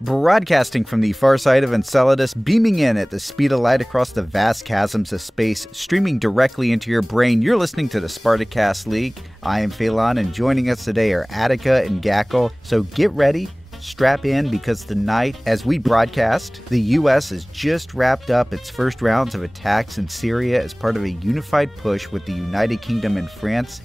Broadcasting from the far side of Enceladus, beaming in at the speed of light across the vast chasms of space, streaming directly into your brain, you're listening to the Spartacast League. I am Faolan, and joining us today are Attica and Gakell. So get ready, strap in, because tonight, as we broadcast, the U.S. has just wrapped up its first rounds of attacks in Syria as part of a unified push with the United Kingdom and France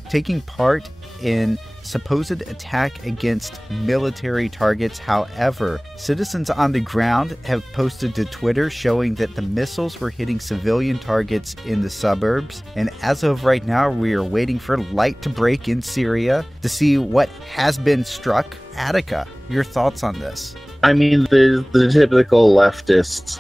taking part in supposed attack against military targets. However, citizens on the ground have posted to Twitter showing that the missiles were hitting civilian targets in the suburbs. And as of right now, we are waiting for light to break in Syria to see what has been struck. Attica, your thoughts on this? I mean, the the typical leftist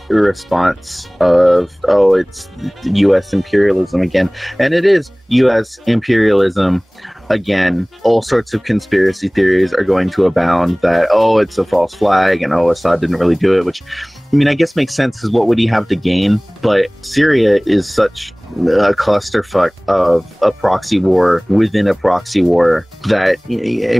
response of, oh, it's U.S. imperialism again. And it is U.S. imperialism again, all sorts of conspiracy theories are going to abound that, oh, it's a false flag and oh, Assad didn't really do it, which I mean, I guess makes sense because what would he have to gain? But Syria is such a clusterfuck of a proxy war within a proxy war that I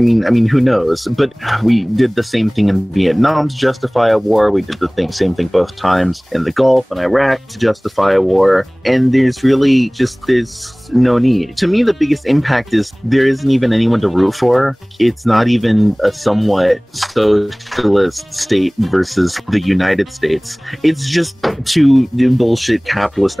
mean I mean who knows? But we did the same thing in Vietnam to justify a war. We did the thing, same thing both times in the Gulf and Iraq to justify a war. And there's really just there's no need. To me the biggest impact is there isn't even anyone to root for. It's not even a somewhat socialist state versus the United States. It's just two bullshit capitalist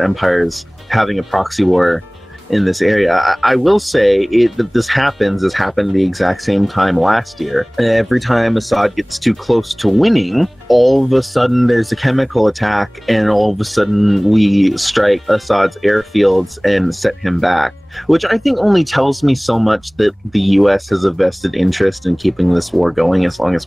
empires having a proxy war in this area. I, I will say it, that this happens has happened the exact same time last year. Every time Assad gets too close to winning, all of a sudden there's a chemical attack, and all of a sudden we strike Assad's airfields and set him back which I think only tells me so much that the US has a vested interest in keeping this war going as long as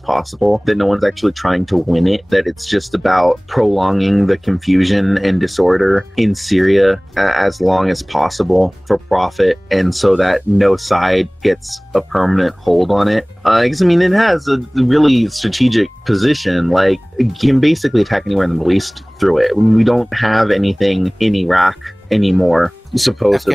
possible, that no one's actually trying to win it, that it's just about prolonging the confusion and disorder in Syria as long as possible for profit, and so that no side gets a permanent hold on it. Uh, I mean, it has a really strategic position. Like, you can basically attack anywhere in the Middle East through it. We don't have anything in Iraq anymore supposedly.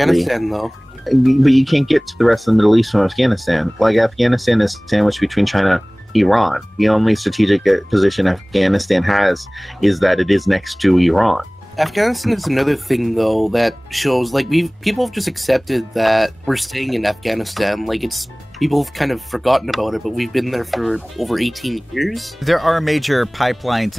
Afghanistan, though. But you can't get to the rest of the Middle East from Afghanistan. Like Afghanistan is sandwiched between China, Iran. The only strategic uh, position Afghanistan has is that it is next to Iran. Afghanistan is another thing though that shows like we people have just accepted that we're staying in Afghanistan. Like it's people have kind of forgotten about it, but we've been there for over 18 years. There are major pipelines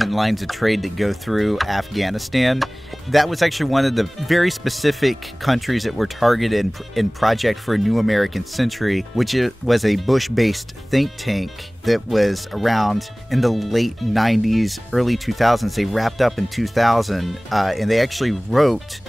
and lines of trade that go through Afghanistan. That was actually one of the very specific countries that were targeted in, in Project for a New American Century, which was a Bush based think tank that was around in the late 90s, early 2000s. They wrapped up in 2000, uh, and they actually wrote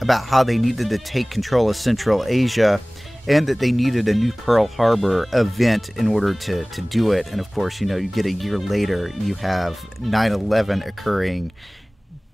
about how they needed to take control of Central Asia and that they needed a new Pearl Harbor event in order to, to do it. And of course, you know, you get a year later, you have 9 11 occurring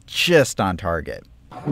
just on target.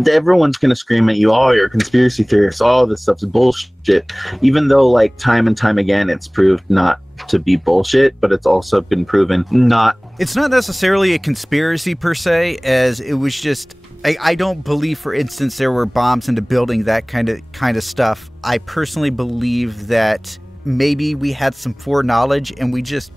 Everyone's going to scream at you, oh, you're a conspiracy theorist, all this stuff's bullshit. Even though, like, time and time again, it's proved not to be bullshit, but it's also been proven not. It's not necessarily a conspiracy per se, as it was just I, I don't believe, for instance, there were bombs into building that kind of kind of stuff. I personally believe that maybe we had some foreknowledge and we just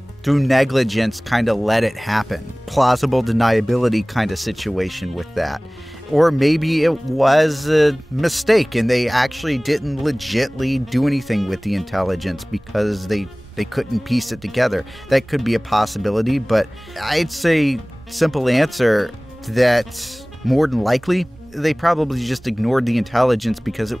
through negligence kind of let it happen. Plausible deniability kind of situation with that. Or maybe it was a mistake and they actually didn't legitly do anything with the intelligence because they they couldn't piece it together. That could be a possibility, but I'd say simple answer that more than likely they probably just ignored the intelligence because it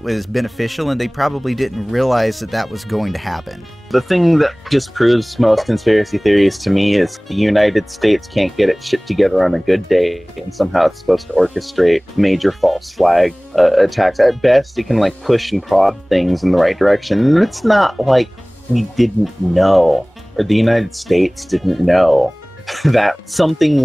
was beneficial and they probably didn't realize that that was going to happen. The thing that just proves most conspiracy theories to me is the United States can't get its shit together on a good day and somehow it's supposed to orchestrate major false flag uh, attacks. At best, it can like push and prod things in the right direction. And it's not like we didn't know or the United States didn't know that something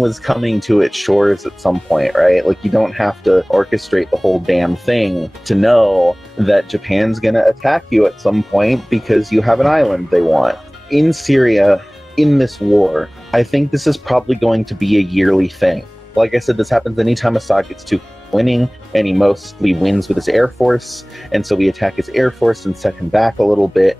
was coming to its shores at some point, right? Like you don't have to orchestrate the whole damn thing to know that Japan's going to attack you at some point because you have an island they want. In Syria, in this war, I think this is probably going to be a yearly thing. Like I said, this happens anytime Assad gets too winning, and he mostly wins with his air force. And so we attack his air force and set him back a little bit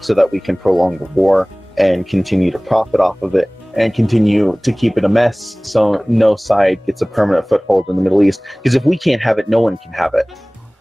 so that we can prolong the war and continue to profit off of it and continue to keep it a mess so no side gets a permanent foothold in the Middle East. Because if we can't have it, no one can have it.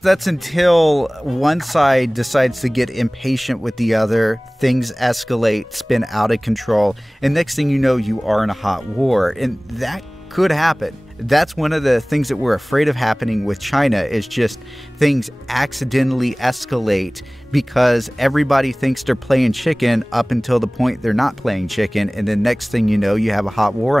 That's until one side decides to get impatient with the other, things escalate, spin out of control, and next thing you know, you are in a hot war. And that could happen. That's one of the things that we're afraid of happening with China is just things accidentally escalate because everybody thinks they're playing chicken up until the point they're not playing chicken and then next thing you know you have a hot war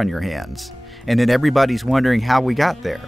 on your hands. And then everybody's wondering how we got there.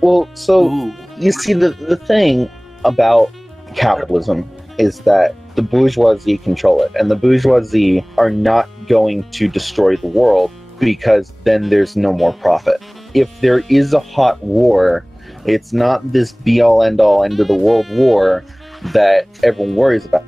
Well, so Ooh. you see, the, the thing about capitalism is that the bourgeoisie control it, and the bourgeoisie are not going to destroy the world because then there's no more profit. If there is a hot war, it's not this be all end all end of the world war that everyone worries about.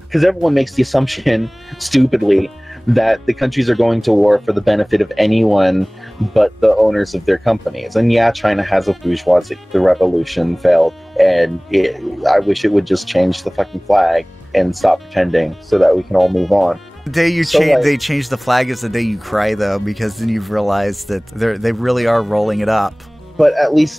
Because everyone makes the assumption, stupidly, that the countries are going to war for the benefit of anyone but the owners of their companies. And yeah, China has a bourgeoisie. The revolution failed, and it, I wish it would just change the fucking flag and stop pretending so that we can all move on. The day you So, change, like- they change the flag is the day you cry, though, because then you've realized that they they really are rolling it up. But at least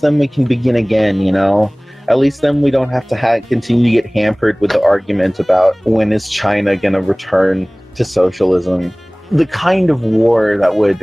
then we can begin again, you know? At least then we don't have to ha- continue to get hampered with the argument about when is China going to return to socialism. The kind of war that would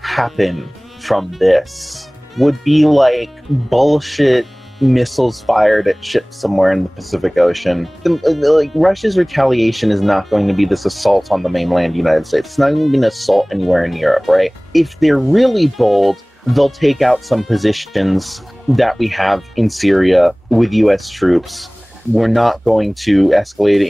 happen from this would be like bullshit missiles fired at ships somewhere in the Pacific Ocean. The, the- like Russia's retaliation is not going to be this assault on the mainland United States. It's not even going to assault anywhere in Europe, right? If they're really bold, they'll take out some positions that we have in Syria with US troops. We're not going to escalate it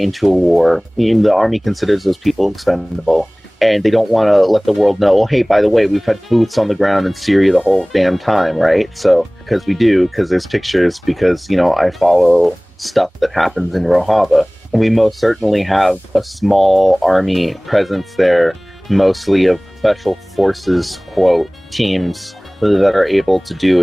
into a war. The army considers those people expendable. And they don't want to let the world know, oh, hey, by the way, we've had boots on the ground in Syria the whole damn time, right? So, because we do, because there's pictures, because, you know, I follow stuff that happens in Rojava. And we most certainly have a small army presence there, mostly of special forces, quote, teams that are able to do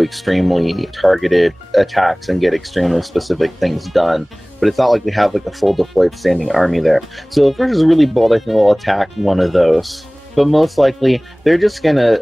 extremely targeted attacks and get extremely specific things done. But it's not like we have like a full deployed standing army there. So if Russia's really bold, I think we'll attack one of those. But most likely, they're just gonna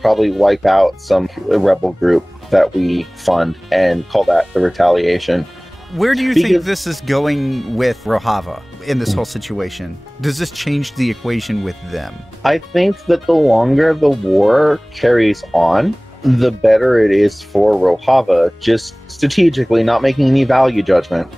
probably wipe out some rebel group that we fund and call that the retaliation. Where do you think this is going with Rojava in this whole situation? Does this change the equation with them? I think that the longer the war carries on, the better it is for Rojava, just strategically, not making any value judgment.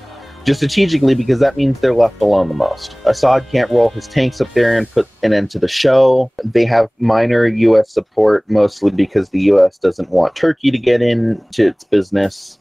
Just strategically, because that means they're left alone the most. Assad can't roll his tanks up there and put an end to the show. They have minor U.S. support, mostly because the U.S. doesn't want Turkey to get into its business.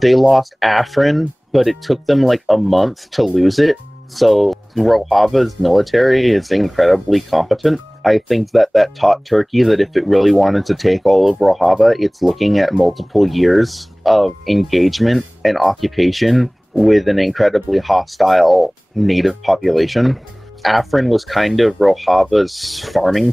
They lost Afrin, but it took them like a month to lose it. So Rojava's military is incredibly competent. I think that that taught Turkey that if it really wanted to take all of Rojava, it's looking at multiple years of engagement and occupation with an incredibly hostile native population. Afrin was kind of Rojava's farming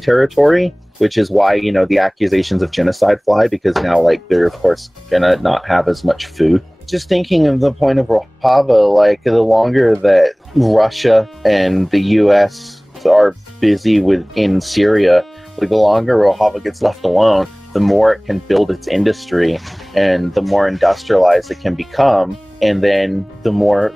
territory, which is why, you know, the accusations of genocide fly because now, like, they're, of course, gonna not have as much food. Just thinking of the point of Rojava, like, the longer that Russia and the US are busy within Syria, like, the longer Rojava gets left alone, the more it can build its industry and the more industrialized it can become. And then the more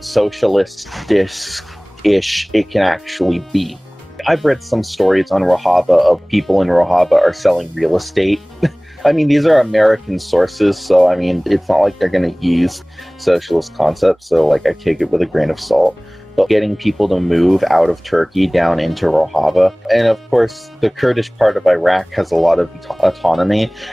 socialist ish it can actually be. I've read some stories on Rojava of people in Rojava are selling real estate. I mean, these are American sources, so I mean, it's not like they're going to use socialist concepts. So, like, I take it with a grain of salt. But getting people to move out of Turkey down into Rojava. And of course, the Kurdish part of Iraq has a lot of auto- autonomy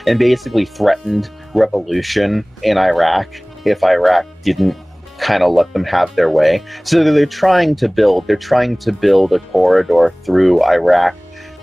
and basically threatened revolution in Iraq if Iraq didn't kind of let them have their way. So they're trying to build, they're trying to build a corridor through Iraq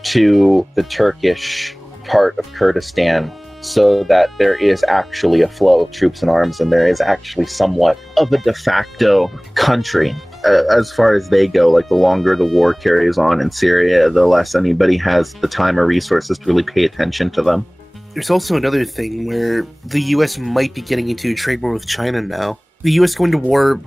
to the Turkish part of Kurdistan so that there is actually a flow of troops and arms and there is actually somewhat of a de facto country. Uh, as far as they go, like the longer the war carries on in Syria, the less anybody has the time or resources to really pay attention to them. There's also another thing where the U.S. might be getting into a trade war with China now. The U.S. going to war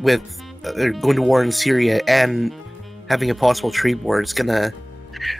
with, uh, going to war in Syria and having a possible trade war is gonna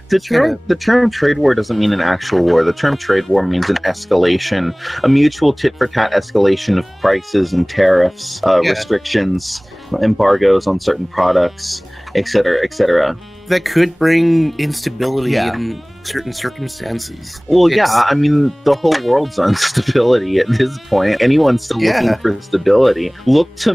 The term the term trade war doesn't mean an actual war. The term trade war means an escalation, a mutual tit for tat escalation of prices and tariffs, uh, Yeah. restrictions, embargoes on certain products, et cetera, et cetera. That could bring instability Yeah. in certain circumstances. Well, It's- yeah, I mean, the whole world's on stability at this point. Anyone's still Yeah. looking for stability. Look to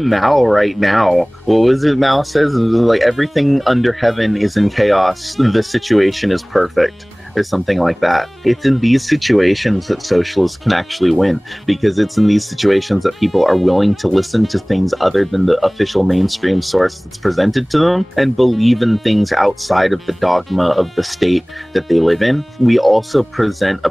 Mao right now. What was it Mao says? Like, everything under heaven is in chaos. The situation is perfect. Or something like that. It's in these situations that socialists can actually win because it's in these situations that people are willing to listen to things other than the official mainstream source that's presented to them and believe in things outside of the dogma of the state that they live in. We also present a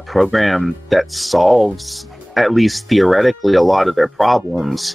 program that solves, at least theoretically, a lot of their problems.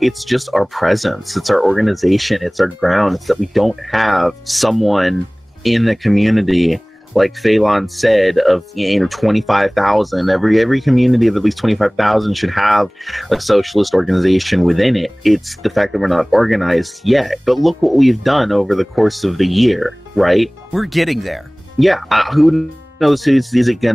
It's just our presence, it's our organization, it's our ground. It's that we don't have someone in the community like Faolan said, of you know twenty five thousand. Every every community of at least twenty five thousand should have a socialist organization within it. It's the fact that we're not organized yet. But look what we've done over the course of the year, right? We're getting there. Yeah, uh, who knows? Is, is it going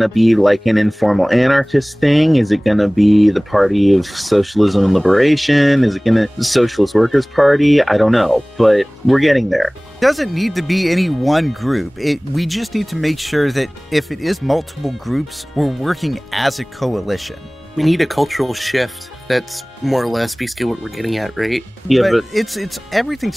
to be like an informal anarchist thing? Is it going to be the Party of Socialism and Liberation? Is it going to Socialist Workers Party? I don't know, but we're getting there. it doesn't need to be any one group. It we just need to make sure that if it is multiple groups, we're working as a coalition. We need a cultural shift. That's more or less basically what we're getting at, right? Yeah, but, but it's it's everything's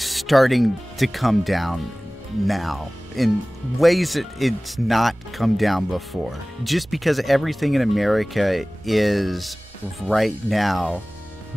starting to come down now in ways that it's not come down before. Just because everything in America is right now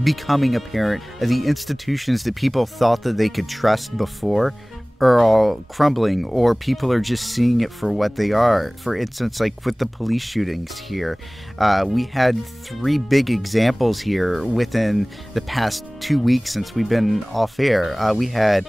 becoming apparent, the institutions that people thought that they could trust before are all crumbling or people are just seeing it for what they are. For instance, like with the police shootings here, uh, we had three big examples here within the past two weeks since we've been off air. Uh, we had,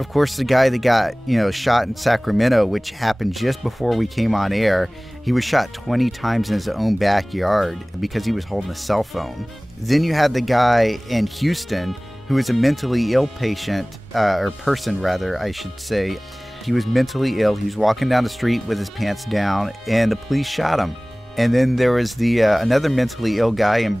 of course, the guy that got you know shot in Sacramento, which happened just before we came on air. He was shot 20 times in his own backyard because he was holding a cell phone. Then you had the guy in Houston who was a mentally ill patient, uh, or person rather, I should say. He was mentally ill. He was walking down the street with his pants down, and the police shot him. And then there was the uh, another mentally ill guy in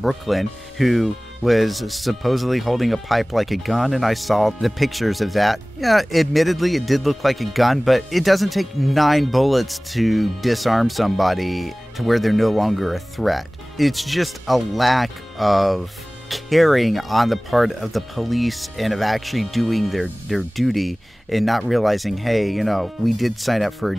Brooklyn who was supposedly holding a pipe like a gun, and I saw the pictures of that. Yeah, admittedly, it did look like a gun, but it doesn't take nine bullets to disarm somebody to where they're no longer a threat. It's just a lack of caring on the part of the police and of actually doing their, their duty and not realizing, hey, you know, we did sign up for a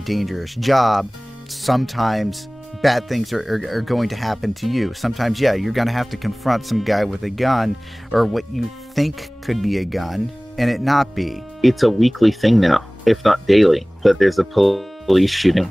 dangerous job. Sometimes bad things are, are, are going to happen to you. Sometimes, yeah, you're going to have to confront some guy with a gun or what you think could be a gun and it not be. it's a weekly thing now, if not daily, that there's a pol- police shooting.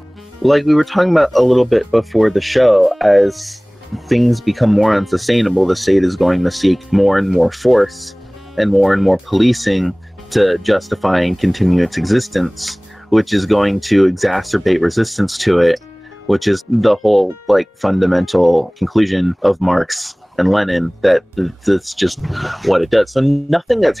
Like we were talking about a little bit before the show, as things become more unsustainable, the state is going to seek more and more force and more and more policing to justify and continue its existence, which is going to exacerbate resistance to it, which is the whole like fundamental conclusion of Marx and Lenin that that's just what it does. So nothing that's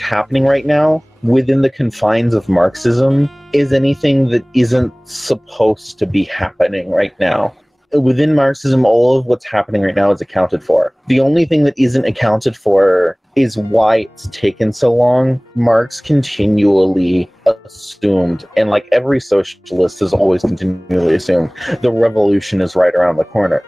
happening right now within the confines of Marxism is anything that isn't supposed to be happening right now. Within Marxism, all of what's happening right now is accounted for. The only thing that isn't accounted for is why it's taken so long. Marx continually assumed, and like every socialist has always continually assumed, the revolution is right around the corner.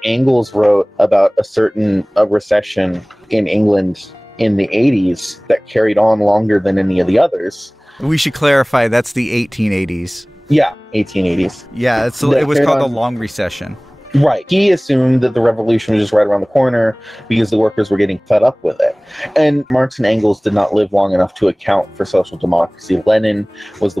Engels wrote about a certain a recession in England in the 80s that carried on longer than any of the others. We should clarify that's the 1880s. Yeah, 1880s. Yeah, it's, it was called the Long Recession. Right. He assumed that the revolution was just right around the corner because the workers were getting fed up with it. And Marx and Engels did not live long enough to account for social democracy. Lenin was the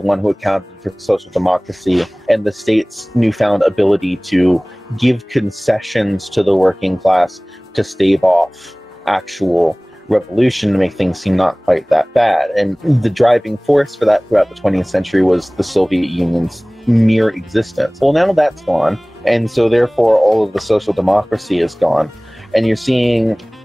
one who accounted for social democracy and the state's newfound ability to give concessions to the working class to stave off actual revolution to make things seem not quite that bad. And the driving force for that throughout the 20th century was the Soviet Union's mere existence. Well, now that's gone. And so, therefore, all of the social democracy is gone. and you're seeing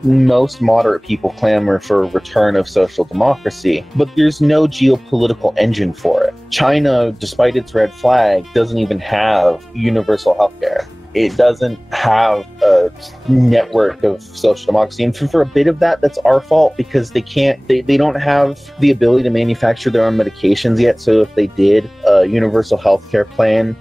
most moderate people clamor for a return of social democracy, but there's no geopolitical engine for it. China, despite its red flag, doesn't even have universal healthcare it doesn't have a network of social democracy. And for, for, a bit of that, that's our fault because they can't, they, they don't have the ability to manufacture their own medications yet. So if they did a universal healthcare plan,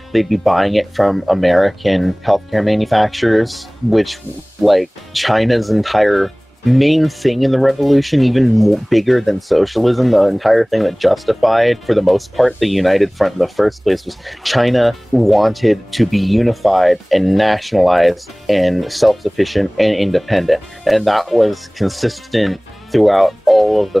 they'd be buying it from American healthcare manufacturers, which, like, China's entire main thing in the revolution, even more, bigger than socialism, the entire thing that justified, for the most part, the United Front in the first place was China wanted to be unified and nationalized and self sufficient and independent. And that was consistent throughout all of the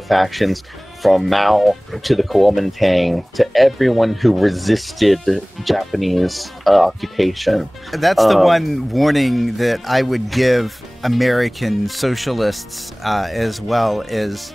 factions from Mao to the Kuomintang to everyone who resisted Japanese uh, occupation. That's the um, one warning that I would give American socialists uh, as well is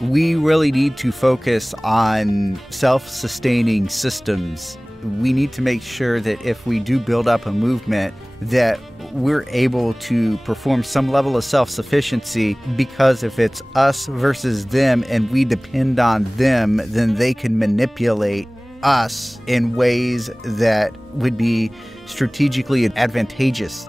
we really need to focus on self-sustaining systems. We need to make sure that if we do build up a movement that we're able to perform some level of self sufficiency because if it's us versus them and we depend on them, then they can manipulate us in ways that would be strategically advantageous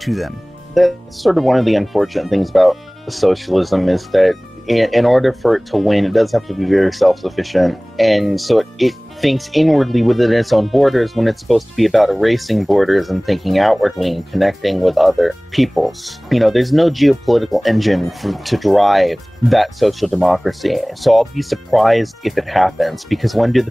to them. That's sort of one of the unfortunate things about socialism is that in, order for it to win, it does have to be very self sufficient. And so it, thinks inwardly within its own borders when it's supposed to be about erasing borders and thinking outwardly and connecting with other peoples. You know, there's no geopolitical engine for, to drive that social democracy. So I'll be surprised if it happens because when do the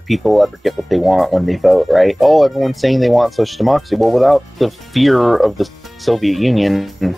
people ever get what they want when they vote, right? Oh, everyone's saying they want social democracy. Well, without the fear of the Soviet Union,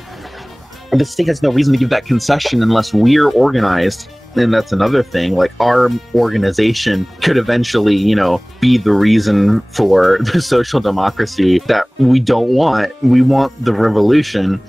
the state has no reason to give that concession unless we're organized and that's another thing like our organization could eventually you know be the reason for the social democracy that we don't want we want the revolution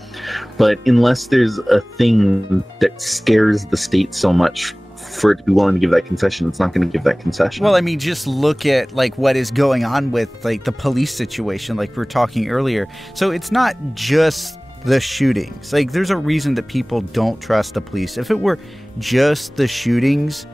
but unless there's a thing that scares the state so much for it to be willing to give that concession, it's not going to give that concession. Well, I mean, just look at like what is going on with like the police situation, like we were talking earlier. So it's not just the shootings. Like, there's a reason that people don't trust the police. If it were just the shootings,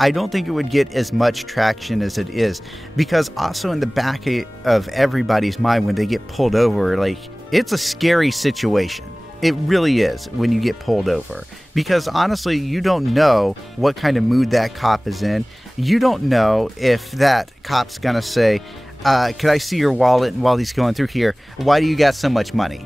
I don't think it would get as much traction as it is. Because also in the back of everybody's mind when they get pulled over, like, it's a scary situation. It really is when you get pulled over. Because honestly, you don't know what kind of mood that cop is in. You don't know if that cop's to say, uh, Could I see your wallet? And while he's going through here, why do you got so much money?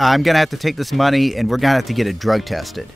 I'm going to have to take this money and we're going to have to get it drug tested.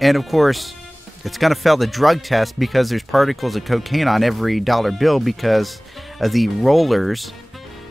And of course, it's going to fail the drug test because there's particles of cocaine on every dollar bill because of the rollers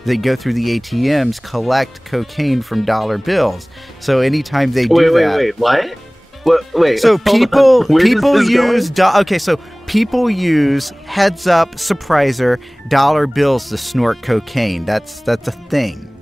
that go through the ATMs collect cocaine from dollar bills. So anytime they do wait, that, wait, wait, what? What, wait. So people people use do, okay. So people use heads up surpriser dollar bills to snort cocaine. That's that's a thing.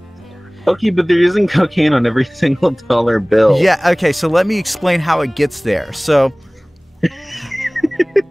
Okay, but they're using cocaine on every single dollar bill. Yeah, okay, so let me explain how it gets there. So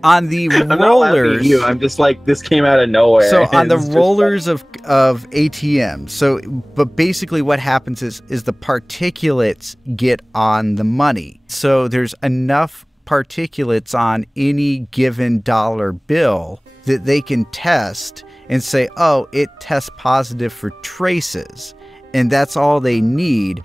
on the I'm rollers you. I'm just like this came out of nowhere. So on the rollers like... of of ATM. So but basically what happens is is the particulates get on the money. So there's enough particulates on any given dollar bill that they can test and say, "Oh, it tests positive for traces." And that's all they need.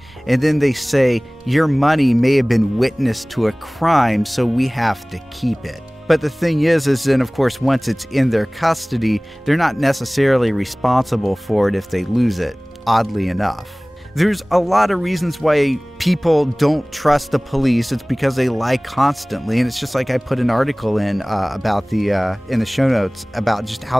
And then they say, Your money may have been witness to a crime, so we have to keep it. But the thing is, is then of course, once it's in their custody, they're not necessarily responsible for it if they lose it, oddly enough. There's a lot of reasons why people don't trust the police. It's because they lie constantly, and it's just like I put an article in uh, about the uh, in the show notes about just how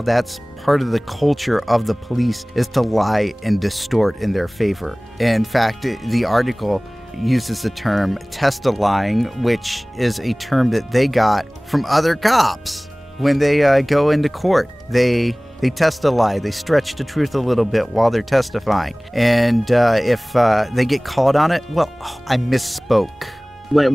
that's part of the culture of the police is to lie and distort in their favor. In fact, the article uses the term testilying, which is a term that they got from other cops when they uh, go into court. They they test a lie. They stretch the truth a little bit while they're testifying. And uh, if uh, they get called on it, well, oh, I misspoke when,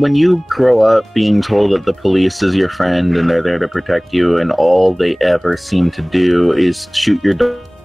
when you grow up being told that the police is your friend and they're there to protect you and all they ever seem to do is shoot your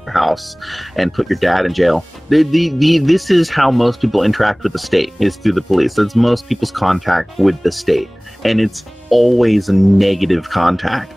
house and put your dad in jail. The, the, the, this is how most people interact with the state is through the police. That's most people's contact with the state. And it's always a negative contact.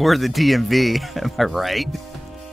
Or the DMV, am I right?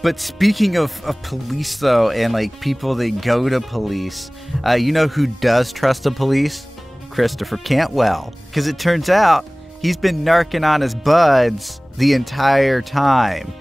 But speaking of, of police, though, and like people that go to police, uh, you know who does trust the police? Christopher Cantwell. Because it turns out he's been narking on his buds the entire time.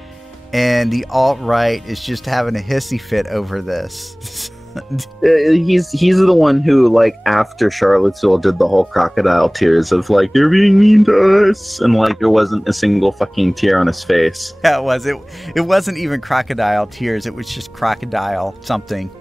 And the alt right is just having a hissy fit over this. Uh, he's he's the one who like after Charlottesville did the whole crocodile tears of like you're being mean to us and like there wasn't a single fucking tear on his face. Yeah, it was. It it wasn't even crocodile tears. It was just crocodile something.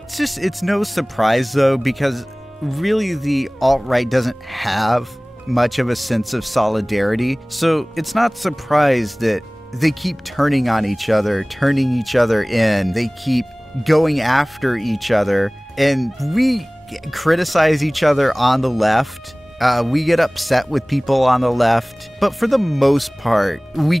It's just it's no surprise though because really the alt right doesn't have much of a sense of solidarity. So it's not surprised that they keep turning on each other, turning each other in. They keep going after each other. And we criticize each other on the left. Uh, we get upset with people on the left. But for the most part, we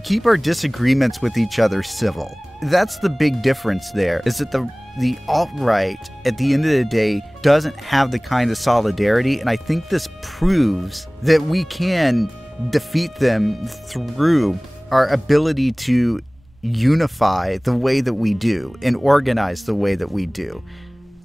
keep our disagreements with each other civil. That's the big difference there, is that the the alt right, at the end of the day, doesn't have the kind of solidarity. And I think this proves that we can defeat them through our ability to unify the way that we do and organize the way that we do.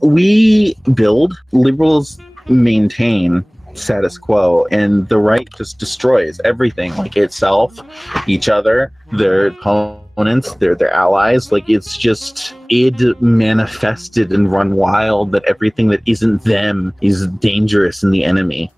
We build, liberals maintain status quo, and the right just destroys everything like itself, each other, their opponents, their their allies. Like it's just id manifested and run wild that everything that isn't them is dangerous and the enemy.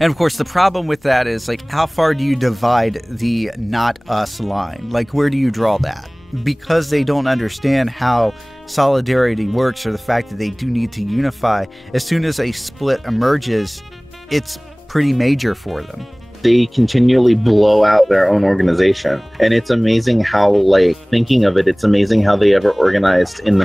And of course, the problem with that is like, how far do you divide the not us line? Like, where do you draw that? Because they don't understand how solidarity works or the fact that they do need to unify, as soon as a split emerges, it's pretty major for them they continually blow out their own organization. And it's amazing how, like, thinking of it, it's amazing how they ever organized in the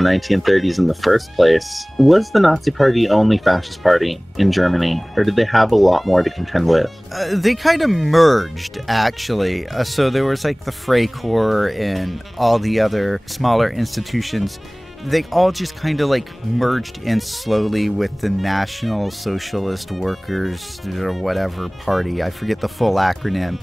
1930s in the first place. Was the Nazi Party only fascist party in Germany, or did they have a lot more to contend with? Uh, they kind of merged, actually. Uh, so there was like the Freikorps and all the other smaller institutions they all just kind of like merged in slowly with the National Socialist Workers or whatever party. I forget the full acronym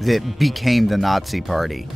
that became the Nazi Party.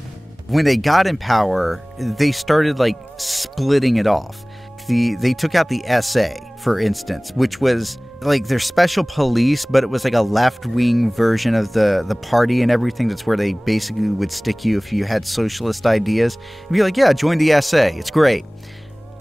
When they got in power, they started like splitting it off. The they took out the SA, for instance, which was like their special police, but it was like a left wing version of the the party and everything. That's where they basically would stick you if you had socialist ideas. And be like, yeah, join the SA. It's great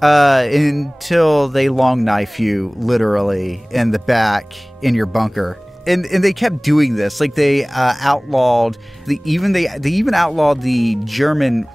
uh, until they long knife you literally in the back in your bunker. And, and they kept doing this. Like they uh, outlawed the even they they even outlawed the German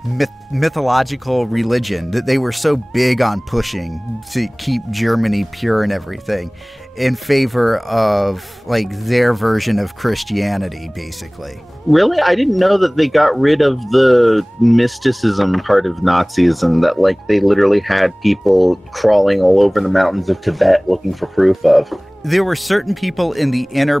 myth, mythological religion that they were so big on pushing to keep Germany pure and everything in favor of like their version of Christianity, basically. Really? I didn't know that they got rid of the mysticism part of Nazism, that like they literally had people crawling all over the mountains of Tibet looking for proof of. There were certain people in the inner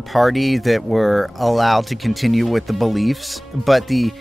party that were allowed to continue with the beliefs, but the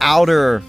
outer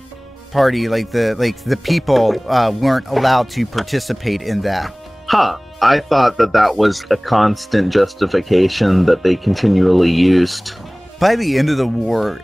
party, like the like the people, uh, weren't allowed to participate in that. Huh. I thought that that was a constant justification that they continually used. By the end of the war,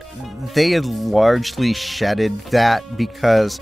they had largely shedded that because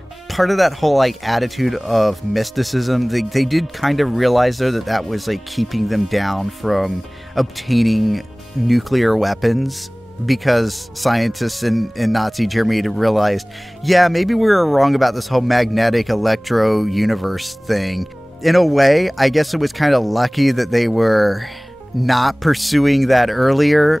part of that whole like attitude of mysticism, they, they did kind of realize though that that was like keeping them down from obtaining nuclear weapons because scientists in, in Nazi Germany realized, yeah, maybe we were wrong about this whole magnetic electro universe thing in a way, I guess it was kind of lucky that they were not pursuing that earlier,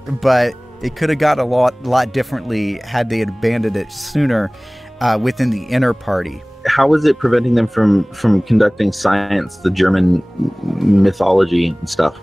but it could have got a lot lot differently had they had abandoned it sooner uh, within the inner party. How was it preventing them from from conducting science, the German mythology and stuff?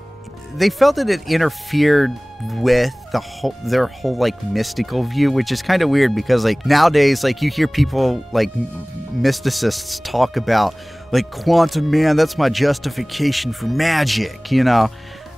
They felt that it interfered with the whole their whole like mystical view which is kind of weird because like nowadays like you hear people like mysticists talk about like quantum man that's my justification for magic you know?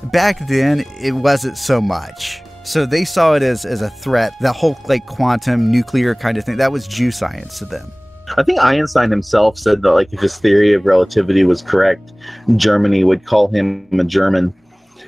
Back then it wasn't so much. So they saw it as as a threat that whole like quantum nuclear kind of thing. That was jew science to them. I think Einstein himself said that like if his theory of relativity was correct, Germany would call him a German,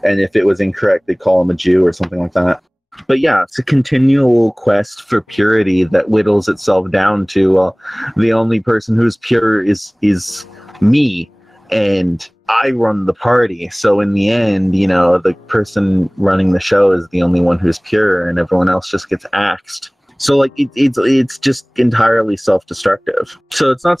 and if it was incorrect, they'd call him a Jew or something like that. But yeah, it's a continual quest for purity that whittles itself down to uh, the only person who's pure is is me, and I run the party. So in the end, you know, the person running the show is the only one who's pure, and everyone else just gets axed. So like it, it's it's just entirely self-destructive. So it's not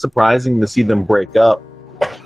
surprising to see them break up.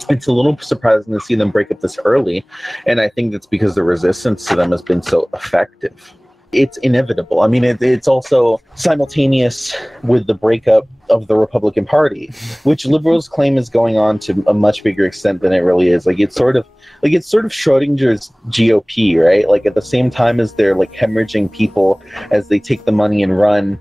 It's a little surprising to see them break up this early, and I think that's because the resistance to them has been so effective it's inevitable. I mean, it, it's also simultaneous with the breakup of the Republican Party, which liberals claim is going on to a much bigger extent than it really is. Like it's sort of like it's sort of Schrodinger's GOP, right? Like at the same time as they're like hemorrhaging people as they take the money and run,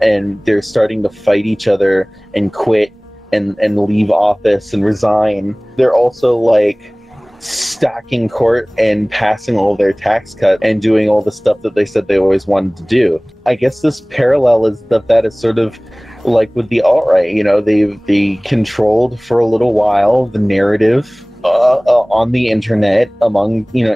and they're starting to fight each other and quit and and leave office and resign. They're also like stacking court and passing all their tax cut and doing all the stuff that they said they always wanted to do. I guess this parallel is that that is sort of like with the alt right. You know, they they controlled for a little while the narrative. Uh, uh, on the internet, among you know,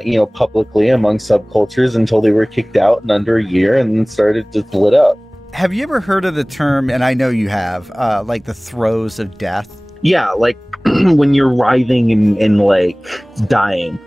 you know, publicly among subcultures, until they were kicked out in under a year, and then started to split up. Have you ever heard of the term? And I know you have, uh, like the throes of death. Yeah, like when you're writhing and, and like dying.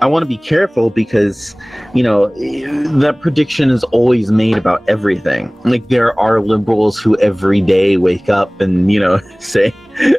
I want to be careful because, you know, that prediction is always made about everything. Like, there are liberals who every day wake up and, you know, say,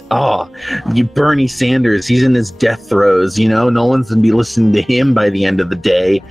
oh, you Bernie Sanders, he's in his death throes, you know, no one's going to be listening to him by the end of the day.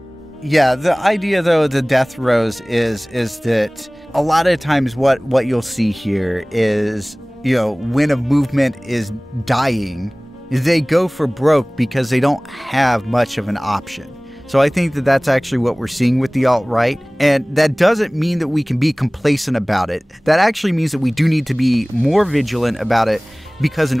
Yeah, the idea though, the death throes is is that a lot of times what what you'll see here is you know, when a movement is dying, they go for broke because they don't have much of an option. So I think that that's actually what we're seeing with the alt right. And that doesn't mean that we can be complacent about it. That actually means that we do need to be more vigilant about it because an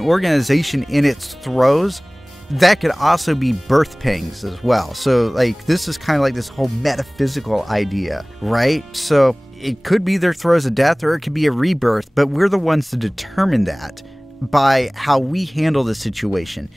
organization in its throes that could also be birth pangs as well. So, like, this is kind of like this whole metaphysical idea, right? So, it could be their throes of death or it could be a rebirth, but we're the ones to determine that by how we handle the situation.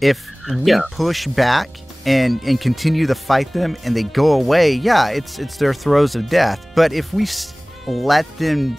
If we yeah. push back and and continue to fight them and they go away, yeah, it's it's their throes of death. But if we let them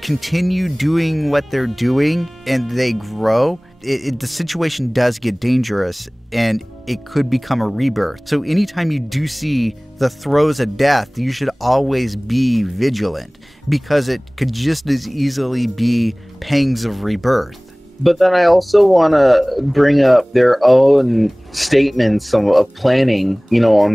continue doing what they're doing and they grow, it, it, the situation does get dangerous and it could become a rebirth. So anytime you do see the throes of death, you should always be vigilant because it could just as easily be pangs of rebirth. But then I also want to bring up their own statements of planning, you know, on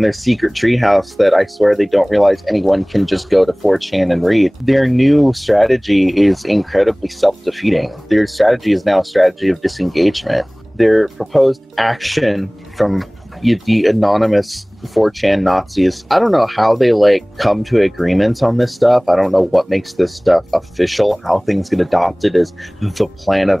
their secret treehouse that I swear they don't realize anyone can just go to 4chan and read. Their new strategy is incredibly self defeating. Their strategy is now a strategy of disengagement their proposed action from the anonymous 4chan Nazis. I don't know how they like come to agreements on this stuff. I don't know what makes this stuff official, how things get adopted as the plan of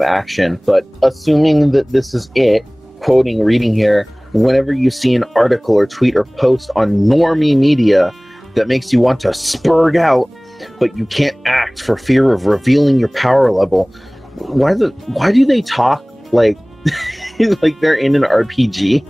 action. But assuming that this is it, quoting, reading here, whenever you see an article or tweet or post on normie media that makes you want to spurg out, but you can't act for fear of revealing your power level, why the why do they talk like like they're in an RPG.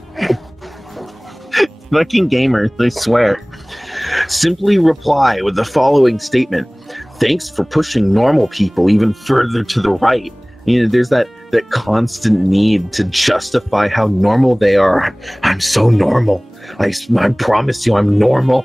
Fucking gamers, I swear. Simply reply with the following statement. Thanks for pushing normal people even further to the right. You know, there's that that constant need to justify how normal they are. I'm so normal. I, I promise you, I'm normal.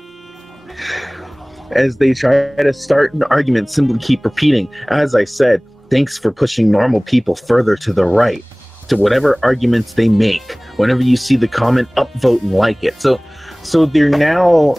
As they try to start an argument, simply keep repeating, as I said, thanks for pushing normal people further to the right to whatever arguments they make. Whenever you see the comment, upvote and like it. So, so they're now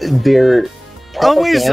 they're always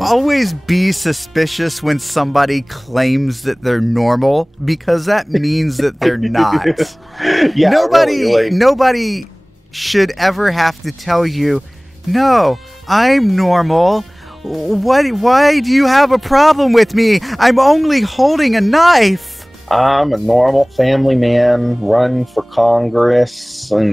always be suspicious when somebody claims that they're normal because that means that they're not. yeah, nobody really, like... nobody should ever have to tell you, "No, I'm normal." What why do you have a problem with me? I'm only holding a knife. I'm a normal family man, run for Congress in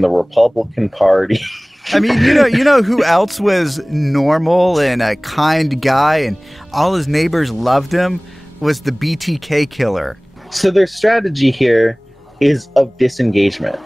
the Republican Party. I mean, you know, you know who else was normal and a kind guy, and all his neighbors loved him. was the BTK killer. So their strategy here is of disengagement.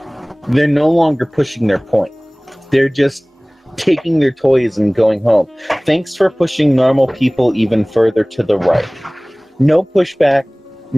They're no longer pushing their point. They're just taking their toys and going home. Thanks for pushing normal people even further to the right. No pushback,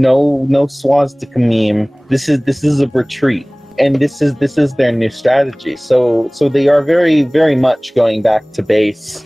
no no swastika meme. This is this is a retreat. And this is this is their new strategy. So so they are very very much going back to base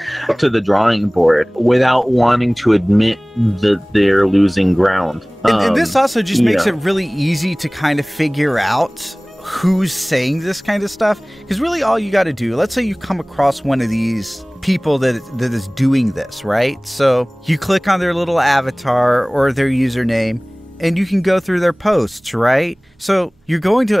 to the drawing board without wanting to admit that they're losing ground. And, and this Um, also just makes yeah. it really easy to kind of figure out who's saying this kind of stuff. Because really, all you got to do, let's say you come across one of these people that that is doing this, right? So you click on their little avatar or their username. And you can go through their posts, right? So you're going to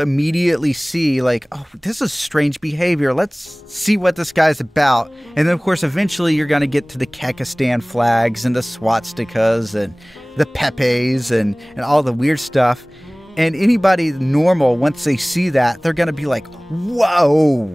immediately see, like, oh, this is strange behavior. Let's see what this guy's about. And then, of course, eventually you're going to get to the Kekistan flags and the swastikas and the Pepes and, and all the weird stuff. And anybody normal, once they see that, they're going to be like, whoa.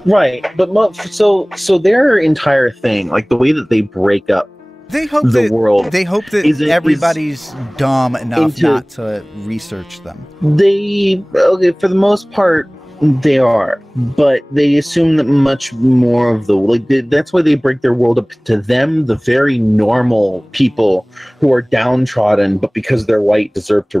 Right, but so so their entire thing, like the way that they break up They hope the that world, they hope that is it- everybody's dumb enough into- not to research them. they okay for the most part they are, but they assume that much more of the like they, that's why they break their world up to them, the very normal people who are downtrodden, but because they're white deserve to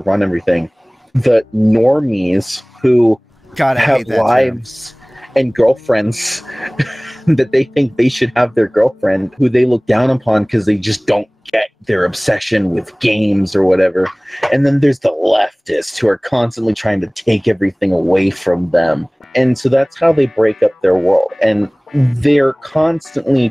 run everything. The normies who God, have lives. term. And girlfriends that they think they should have their girlfriend who they look down upon because they just don't get their obsession with games or whatever. And then there's the leftists who are constantly trying to take everything away from them. And so that's how they break up their world. And they're constantly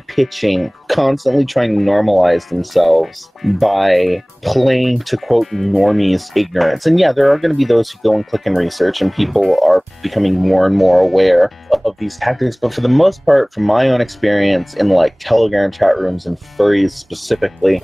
pitching, constantly trying to normalize themselves by playing to quote normies ignorance. And yeah, there are going to be those who go and click and research, and people are becoming more and more aware of these tactics. But for the most part, from my own experience in like Telegram chat rooms and furries specifically,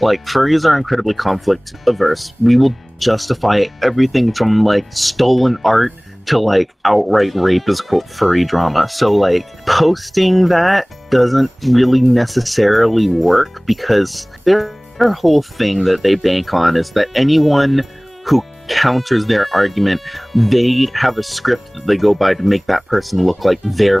like furries are incredibly conflict averse. We will justify everything from like stolen art to like outright rape is quote furry drama. So like posting that doesn't really necessarily work because their whole thing that they bank on is that anyone who counters their argument, they have a script that they go by to make that person look like they're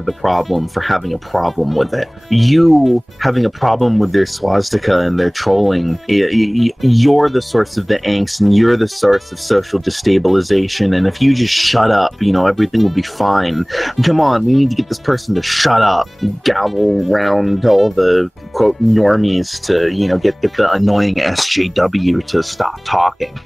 the problem for having a problem with it. You having a problem with their swastika and their trolling, you're the source of the angst and you're the source of social destabilization. And if you just shut up, you know, everything will be fine. Come on, we need to get this person to shut up, gavel around all the quote normies to, you know, get, get the annoying SJW to stop talking.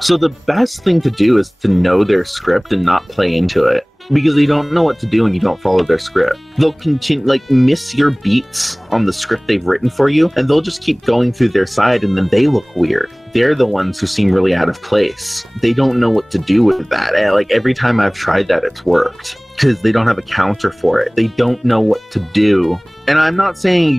So the best thing to do is to know their script and not play into it because they don't know what to do and you don't follow their script. They'll continue like miss your beats on the script they've written for you and they'll just keep going through their side and then they look weird. They're the ones who seem really out of place. They don't know what to do with that. And, like every time I've tried that it's worked because they don't have a counter for it. They don't know what to do. And I'm not saying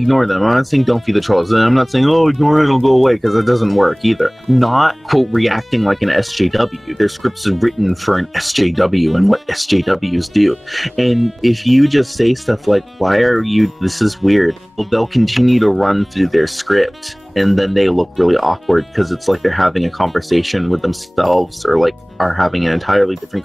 ignore them. I'm not saying don't feed the trolls. And I'm not saying, oh, ignore it, it'll go away, because it doesn't work either. Not, quote, reacting like an SJW. Their scripts are written for an SJW and what SJWs do. And if you just say stuff like, why are you, this is weird, well, they'll continue to run through their script. And then they look really awkward because it's like they're having a conversation with themselves or like are having an entirely different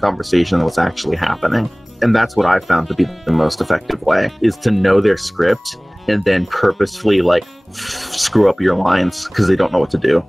conversation than what's actually happening. And that's what i found to be the most effective way is to know their script and then purposefully like screw up your lines because they don't know what to do.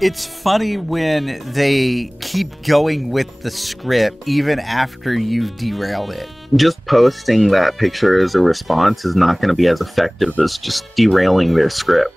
It's funny when they keep going with the script even after you've derailed it. just posting that picture as a response is not going to be as effective as just derailing their script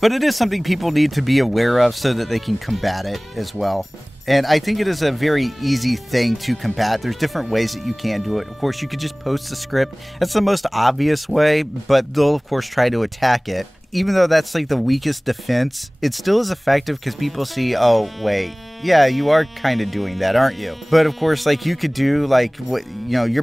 But it is something people need to be aware of so that they can combat it as well. And I think it is a very easy thing to combat. There's different ways that you can do it. Of course, you could just post the script. That's the most obvious way, but they'll, of course, try to attack it. Even though that's like the weakest defense, it still is effective because people see, oh, wait, yeah, you are kind of doing that, aren't you? But of course, like you could do like what you know, your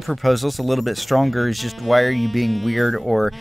proposal's a little bit stronger. Is just why are you being weird or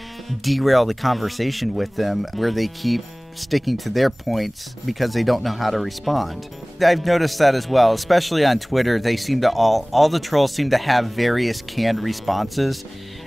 derail the conversation with them where they keep sticking to their points because they don't know how to respond. I've noticed that as well, especially on Twitter. They seem to all all the trolls seem to have various canned responses,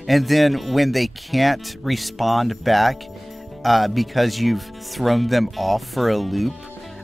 and then when they can't respond back uh, because you've thrown them off for a loop,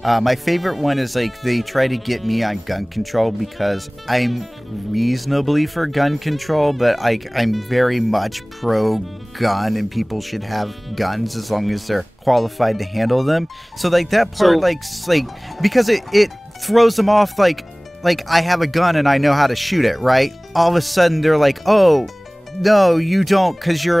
Uh, my favorite one is like they try to get me on gun control because I'm reasonably for gun control, but I, I'm very much pro gun and people should have guns as long as they're qualified to handle them. So like that part, So- like like because it it throws them off like like I have a gun and I know how to shoot it, right? All of a sudden they're like, oh. No, you don't because you're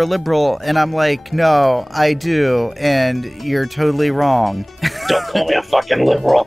a liberal. And I'm like, no, I do. And you're totally wrong. Don't call me a fucking liberal.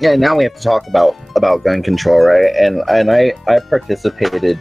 Yeah, now we have to talk about about gun control, right? And and I I participated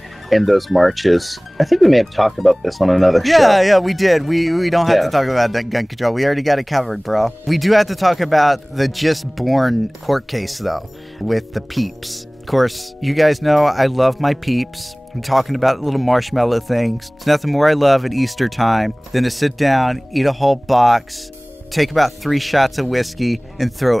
in those marches. I think we may have talked about this on another Yeah, show. yeah, we did. We we don't have Yeah. to talk about that gun control. We already got it covered, bro. We do have to talk about the just born court case though, with the peeps. Of course, you guys know I love my peeps. I'm talking about little marshmallow things. It's nothing more I love at Easter time than to sit down, eat a whole box, take about three shots of whiskey, and throw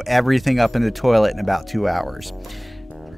everything up in the toilet in about two hours.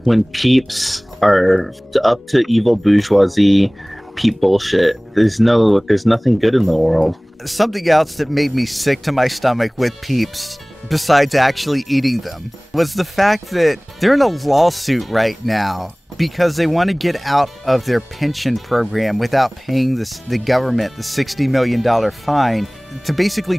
When peeps are up to evil bourgeoisie peep bullshit, there's no there's nothing good in the world. something else that made me sick to my stomach with peeps besides actually eating them was the fact that they're in a lawsuit right now because they want to get out of their pension program without paying this, the government the $60 million fine to basically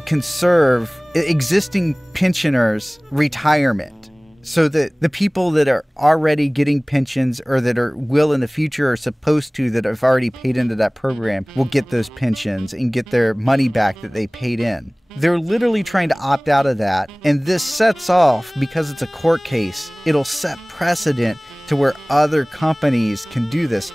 conserve existing pensioners' retirement so that the people that are already getting pensions or that are will in the future are supposed to that have already paid into that program will get those pensions and get their money back that they paid in. They're literally trying to opt out of that, and this sets off because it's a court case. It'll set precedent to where other companies can do this.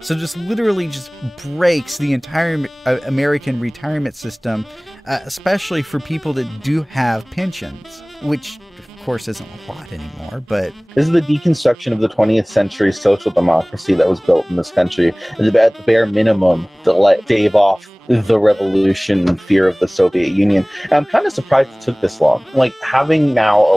So just literally just breaks the entire uh, American retirement system, uh, especially for people that do have pensions, which of course isn't a lot anymore, but This is the deconstruction of the 20th century social democracy that was built in this country. And at the bare minimum, to let Dave off the revolution fear of the Soviet Union. And I'm kind of surprised it took this long. Like, having now a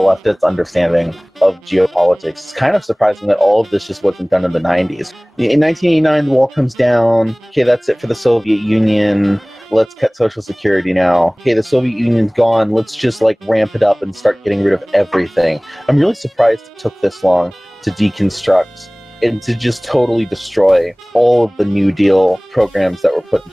leftist understanding of geopolitics, it's kind of surprising that all of this just wasn't done in the 90s. In 1989, the wall comes down. Okay, that's it for the Soviet Union let's cut social security now. Okay, the Soviet Union's gone. Let's just like ramp it up and start getting rid of everything. I'm really surprised it took this long to deconstruct and to just totally destroy all of the New Deal programs that were put in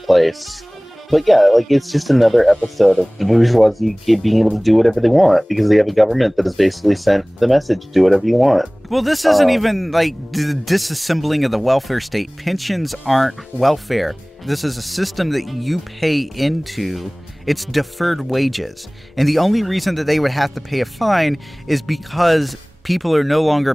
place. But yeah, like it's just another episode of the bourgeoisie being able to do whatever they want because they have a government that has basically sent the message: do whatever you want. Well, this isn't Um, even like the disassembling of the welfare state. Pensions aren't welfare. This is a system that you pay into. It's deferred wages. And the only reason that they would have to pay a fine is because people are no longer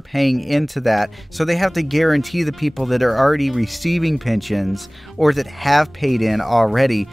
paying into that. So they have to guarantee the people that are already receiving pensions or that have paid in already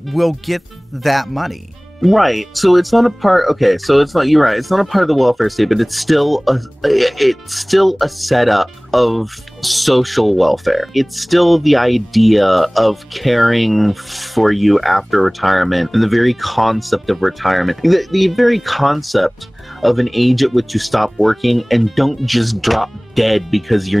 will get that money. Right. So it's not a part. Okay. So it's not. You're right. It's not a part of the welfare state, but it's still a. It's still a setup of social welfare. It's still the idea of caring for you after retirement and the very concept of retirement. The, the very concept of an age at which you stop working and don't just drop dead because you're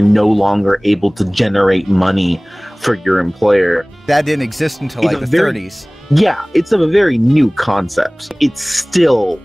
no longer able to generate money for your employer. That didn't exist until It's like the very- 30s. Yeah, it's a very new concept. It's still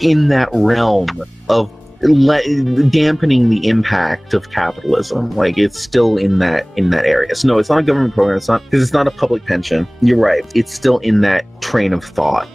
in that realm of le- dampening the impact of capitalism. Like it's still in that in that area. So no, it's not a government program. It's not because it's not a public pension. You're right. It's still in that train of thought.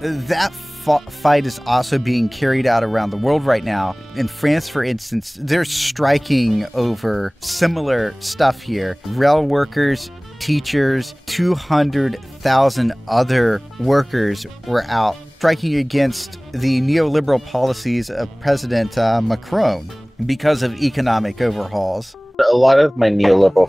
that fight is also being carried out around the world right now. In France, for instance, they're striking over similar stuff here. Rail workers, teachers, 200,000 other workers were out striking against the neoliberal policies of President uh, Macron because of economic overhauls. A lot of my neoliberal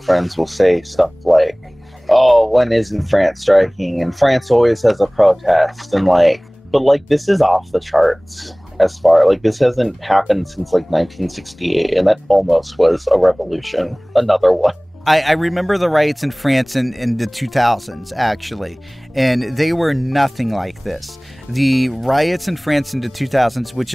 friends will say stuff like, "Oh, when isn't France striking?" and France always has a protest, and like, but like this is off the charts as far like this hasn't happened since like 1968, and that almost was a revolution. Another one. I, I remember the riots in France in, in the 2000s, actually, and they were nothing like this. The riots in France in the 2000s, which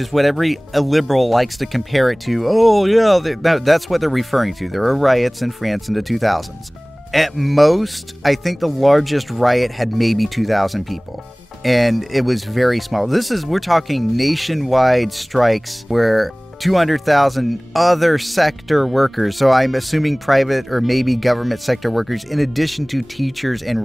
is what every liberal likes to compare it to, oh, yeah, no, that's what they're referring to. There were riots in France in the 2000s. At most, I think the largest riot had maybe 2,000 people. And it was very small. This is, we're talking nationwide strikes where 200,000 other sector workers. So I'm assuming private or maybe government sector workers, in addition to teachers and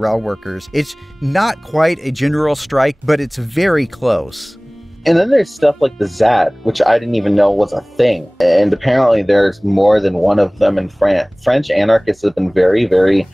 rail workers. It's not quite a general strike, but it's very close. And then there's stuff like the ZAD, which I didn't even know was a thing. And apparently there's more than one of them in France. French anarchists have been very, very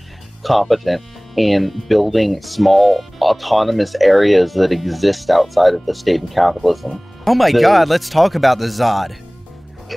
competent in building small autonomous areas that exist outside of the state and capitalism. Oh my The- god, let's talk about the Zod.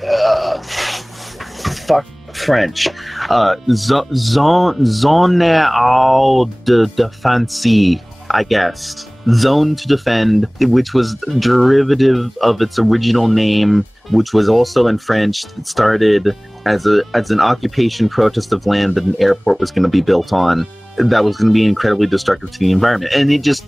uh, fuck French. Uh, zone zone au de défense, I guess. Zone to defend, which was derivative of its original name, which was also in French. It started as a as an occupation protest of land that an airport was going to be built on. That was going to be incredibly destructive to the environment, and it just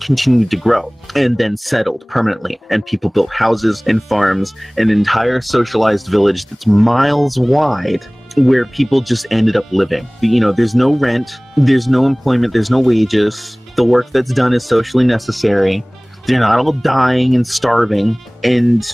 continued to grow and then settled permanently. And people built houses and farms, an entire socialized village that's miles wide where people just ended up living. You know, there's no rent, there's no employment, there's no wages. The work that's done is socially necessary. They're not all dying and starving. And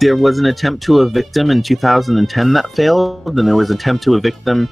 there was an attempt to evict them in 2010 that failed, and there was an attempt to evict them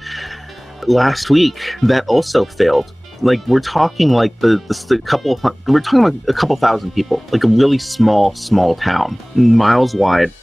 last week that also failed. Like we're talking like the the, the couple we're talking like a couple thousand people, like a really small small town, miles wide.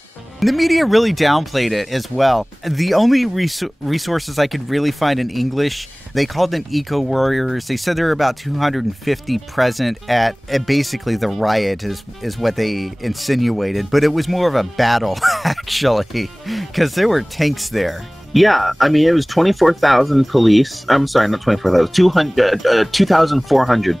The media really downplayed it as well. The only res- resources I could really find in English, they called them eco warriors. They said there were about 250 present at, at basically the riot is is what they insinuated, but it was more of a battle actually because there were tanks there. Yeah, I mean, it was 24,000 police. I'm sorry, not 24,000, 200, uh, 2,400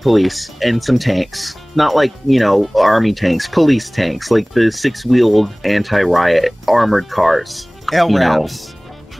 police and some tanks. Not like, you know, army tanks, police tanks, like the six wheeled anti riot armored cars. L You know.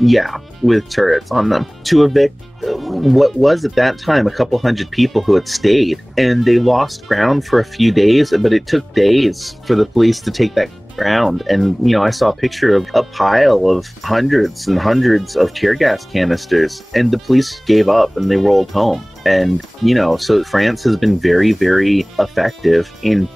Yeah, with turrets on them to evict uh, what was at that time a couple hundred people who had stayed. And they lost ground for a few days, but it took days for the police to take that ground. And, you know, I saw a picture of a pile of hundreds and hundreds of tear gas canisters, and the police gave up and they rolled home. And, you know, so France has been very, very effective in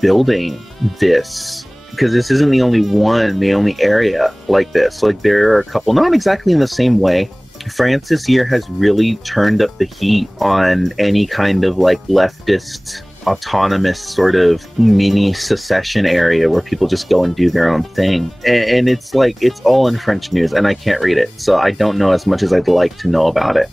building this because this isn't the only one, the only area like this. Like there are a couple, not exactly in the same way. France this year has really turned up the heat on any kind of like leftist autonomous sort of mini secession area where people just go and do their own thing. And, and it's like it's all in french news and i can't read it. So i don't know as much as i'd like to know about it.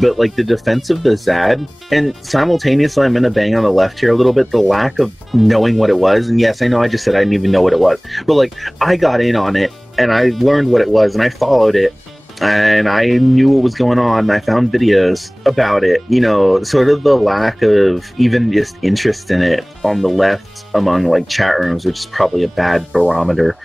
But like the defense of the zad and simultaneously i'm gonna bang on the left here a little bit the lack of knowing what it was. And yes i know i just said i didn't even know what it was but like i got in on it and i learned what it was and i followed it and I knew what was going on. I found videos about it. You know, sort of the lack of even just interest in it on the left among like chat rooms, which is probably a bad barometer.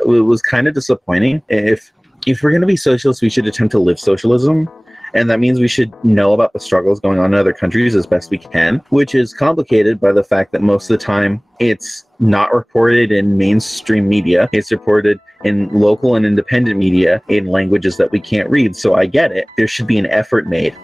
It was kind of disappointing. If if we're going to be socialists, we should attempt to live socialism. And that means we should know about the struggles going on in other countries as best we can, which is complicated by the fact that most of the time it's not reported in mainstream media. It's reported in local and independent media in languages that we can't read. So I get it. There should be an effort made.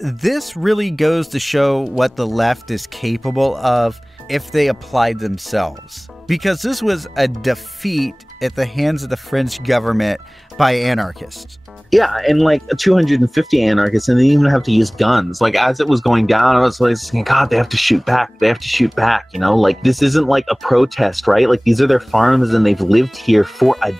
This really goes to show what the left is capable of if they applied themselves. Because this was a defeat at the hands of the French government by anarchists. Yeah, and like 250 anarchists, and they didn't even have to use guns. Like as it was going down, I was like, God, they have to shoot back. They have to shoot back. You know, like this isn't like a protest, right? Like these are their farms, and they've lived here for a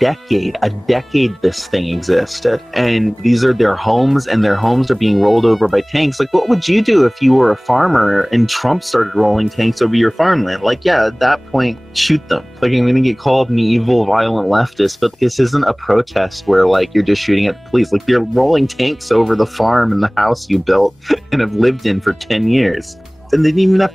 decade. A decade, this thing existed, and these are their homes, and their homes are being rolled over by tanks. Like, what would you do if you were a farmer and Trump started rolling tanks over your farmland? Like, yeah, at that point, shoot them. Like, I'm gonna get called an evil, violent leftist, but this isn't a protest where like you're just shooting at police. Like, they're rolling tanks over the farm and the house you built and have lived in for 10 years. And they didn't even have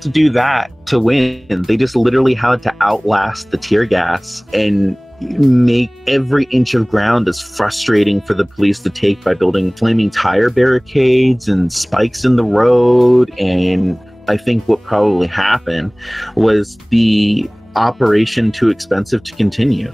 to do that to win. They just literally had to outlast the tear gas and make every inch of ground as frustrating for the police to take by building flaming tire barricades and spikes in the road. And I think what probably happened was the operation too expensive to continue.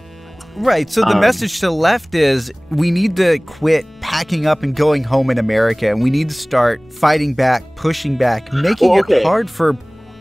Right. So the Um, message to the left is we need to quit packing up and going home in America, and we need to start fighting back, pushing back, making Well, okay. it hard for.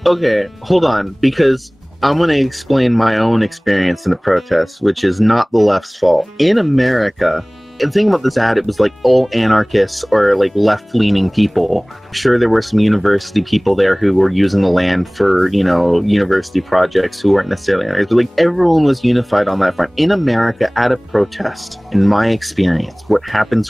Okay, hold on, because I'm going to explain my own experience in the protests, which is not the left's fault. In America, the thing about this ZAD, it was like all anarchists or like left leaning people. Sure, there were some university people there who were using the land for, you know, university projects who weren't necessarily anarchists, but like everyone was unified on that front. In America, at a protest, in my experience, what happens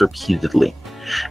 repeatedly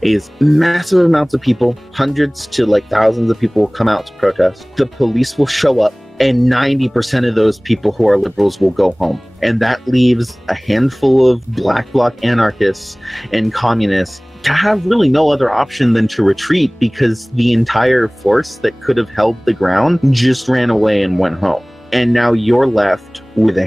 is massive amounts of people, hundreds to like thousands of people will come out to protest. The police will show up and 90% of those people who are liberals will go home. And that leaves a handful of black bloc anarchists and communists to have really no other option than to retreat because the entire force that could have held the ground just ran away and went home. And now you're left with a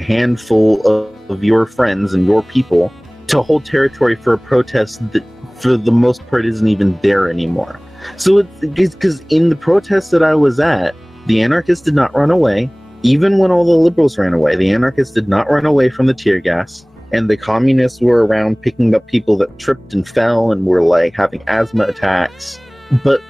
handful of, your friends and your people to hold territory for a protest that, for the most part, isn't even there anymore. So it's because in the protests that I was at, the anarchists did not run away. Even when all the liberals ran away, the anarchists did not run away from the tear gas. And the communists were around picking up people that tripped and fell and were like having asthma attacks. But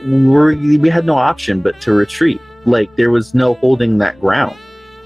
we we had no option but to retreat. Like there was no holding that ground.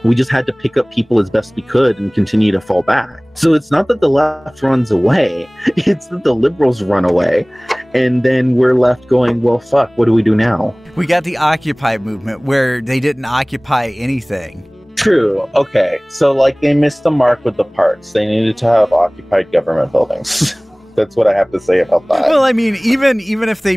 We just had to pick up people as best we could and continue to fall back. So it's not that the left runs away, it's that the liberals run away. And then we're left going, well, fuck, what do we do now? We got the Occupy movement where they didn't occupy anything. True. Okay. So, like, they missed the mark with the parts. They needed to have occupied government buildings. That's what I have to say about that. Well, I mean, even even if they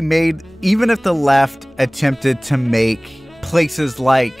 made, even if the left attempted to make places like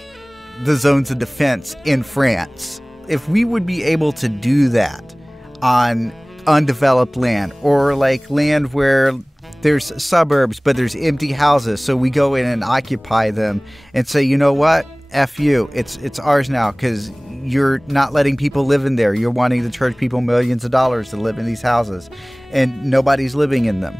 the zones of defense in France. If we would be able to do that on undeveloped land or like land where there's suburbs but there's empty houses so we go in and occupy them and say you know what? F you. It's it's ours now because you're not letting people live in there. You're wanting to charge people millions of dollars to live in these houses and nobody's living in them.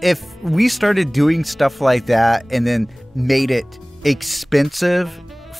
If we started doing stuff like that and then made it expensive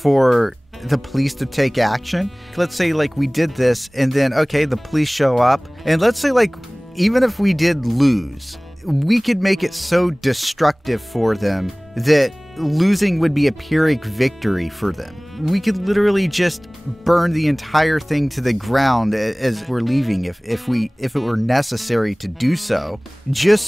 for the police to take action. Let's say like we did this and then okay, the police show up and let's say like even if we did lose, we could make it so destructive for them that losing would be a pyrrhic victory for them. We could literally just burn the entire thing to the ground as we're leaving if, if we if it were necessary to do so, just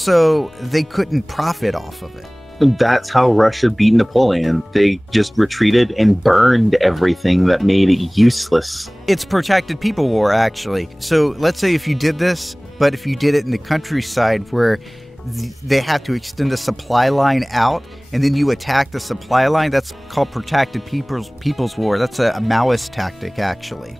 so they couldn't profit off of it that's how Russia beat Napoleon. They just retreated and burned everything that made it useless. It's protracted people war, actually. So let's say if you did this, but if you did it in the countryside where they have to extend the supply line out and then you attack the supply line, that's called protracted people's, people's war. That's a, a Maoist tactic, actually.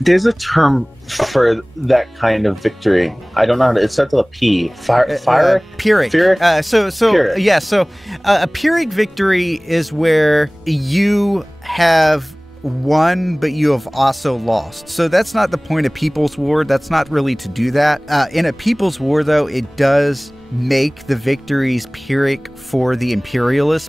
There's a term for that kind of victory. I don't know. How to, it starts with a P. Fire. Uh, fire. Uh, Pyrrhic. Pyrrhic. Uh, so so Pyrrhic. yeah. So uh, a Pyrrhic victory is where you have won, but you have also lost. So that's not the point of People's War. That's not really to do that. Uh, in a People's War, though, it does make the victories Pyrrhic for the imperialists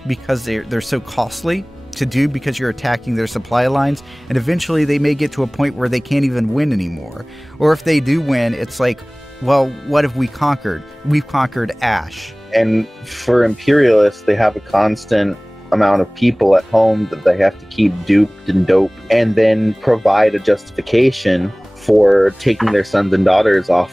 because they're they're so costly to do because you're attacking their supply lines. And eventually they may get to a point where they can't even win anymore. Or if they do win, it's like, well, what have we conquered? We've conquered Ash. And for imperialists, they have a constant amount of people at home that they have to keep duped and doped and then provide a justification for taking their sons and daughters off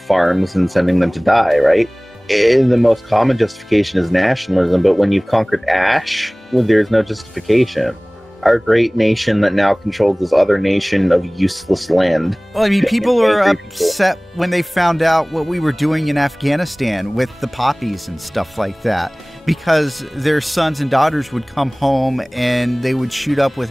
farms and sending them to die, right? And the most common justification is nationalism, but when you've conquered Ash, well, there's no justification. Our great nation that now controls this other nation of useless land. Well, I mean, people are upset people. when they found out what we were doing in Afghanistan with the poppies and stuff like that because their sons and daughters would come home and they would shoot up with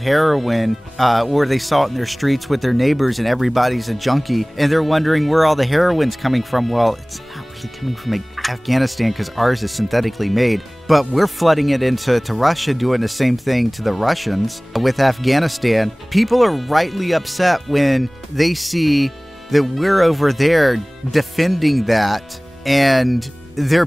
heroin uh, or they saw it in their streets with their neighbors and everybody's a junkie and they're wondering where all the heroin's coming from well it's not really coming from afghanistan because ours is synthetically made but we're flooding it into to russia doing the same thing to the russians with afghanistan people are rightly upset when they see that we're over there defending that and their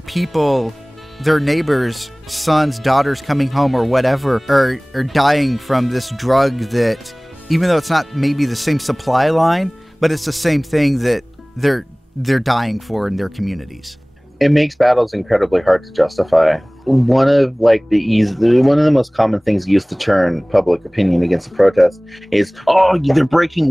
people their neighbors, sons, daughters coming home or whatever are, are dying from this drug that, even though it's not maybe the same supply line, but it's the same thing that they're they're dying for in their communities. It makes battles incredibly hard to justify. one of like the easy, one of the most common things used to turn public opinion against a protest is, oh, they're breaking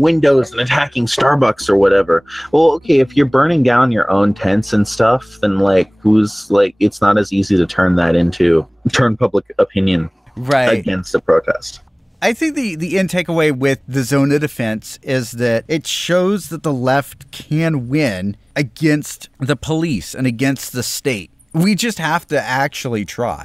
windows and attacking Starbucks or whatever. Well, okay, if you're burning down your own tents and stuff, then like, who's like, it's not as easy to turn that into turn public opinion Right. against a protest. I think the, the end takeaway with the zone of defense is that it shows that the left can win against the police and against the state. We just have to actually try.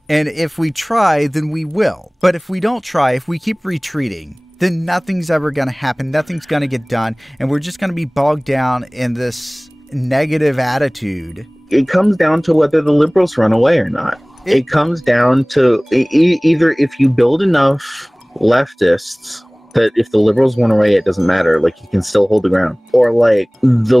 And if we try, then we will. But if we don't try, if we keep retreating, then nothing's ever going to happen. Nothing's going to get done. And we're just going to be bogged down in this negative attitude. It comes down to whether the liberals run away or not. It- It, comes down to e- either if you build enough leftists that if the liberals went away, it doesn't matter. Like you can still hold the ground, or like the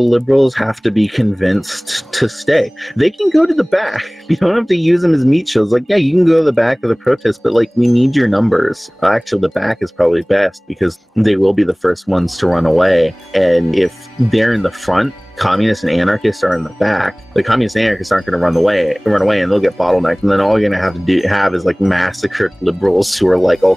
liberals have to be convinced to stay. They can go to the back. You don't have to use them as meat shields. Like yeah, you can go to the back of the protest, but like we need your numbers. Actually, the back is probably best because they will be the first ones to run away. And if they're in the front, communists and anarchists are in the back. The communists and anarchists aren't going to run away, run away, and they'll get bottlenecked. And then all you're going to have to do have is like massacred liberals who are like all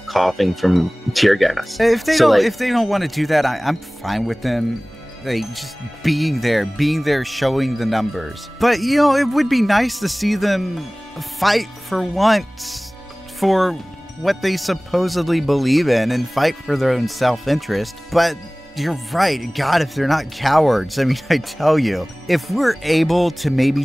coughing from tear gas. Uh, if they So, don't, like- if they don't want to do that, I, I'm fine with them. They just being there, being there, showing the numbers. But you know, it would be nice to see them fight for once for what they supposedly believe in and fight for their own self-interest. But you're right. God, if they're not cowards, I mean, I tell you, if we're able to maybe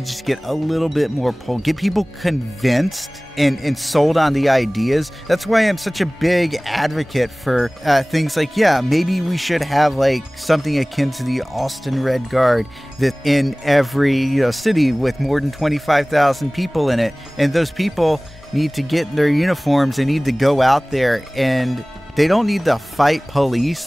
just get a little bit more pull, get people convinced and, and sold on the ideas, that's why I'm such a big advocate for uh, things like, yeah, maybe we should have like something akin to the Austin Red Guard that in every you know city with more than 25,000 people in it, and those people need to get in their uniforms. They need to go out there and they don't need to fight police.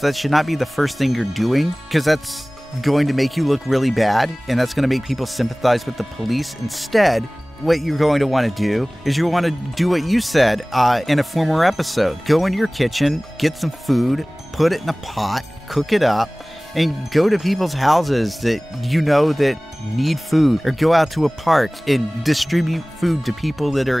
That should not be the first thing you're doing because that's going to make you look really bad and that's going to make people sympathize with the police. Instead, what you're going to want to do is you want to do what you said uh, in a former episode go in your kitchen, get some food, put it in a pot, cook it up, and go to people's houses that you know that need food or go out to a park and distribute food to people that are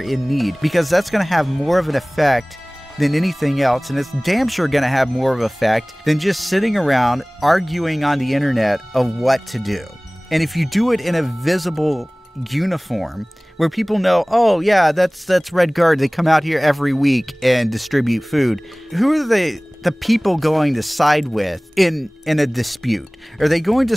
in need because that's going to have more of an effect than anything else and it's damn sure going to have more of effect than just sitting around arguing on the internet of what to do. And if you do it in a visible uniform where people know oh yeah that's that's red guard they come out here every week and distribute food who are the the people going to side with in in a dispute? Are they going to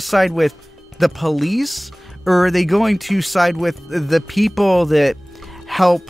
side with the police or are they going to side with the people that help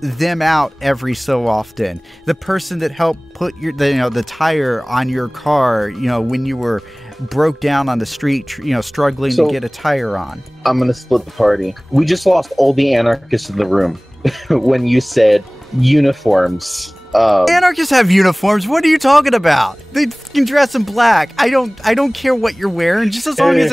them out every so often the person that helped put your the, you know the tire on your car you know when you were broke down on the street you know struggling So- to get a tire on I'm going to split the party. We just lost all the anarchists in the room when you said uniforms. Um, anarchists have uniforms. What are you talking about? They can dress in black. I don't i don't care what you're wearing. Just as long as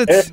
it's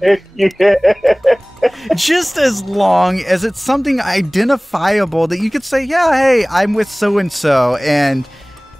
just as long as it's something identifiable that you could say, yeah, hey, I'm with so and so, and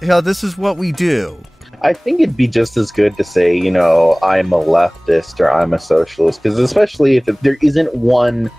you know, this is what we do. I think it'd be just as good to say, you know, I'm a leftist or I'm a socialist, because especially if there isn't one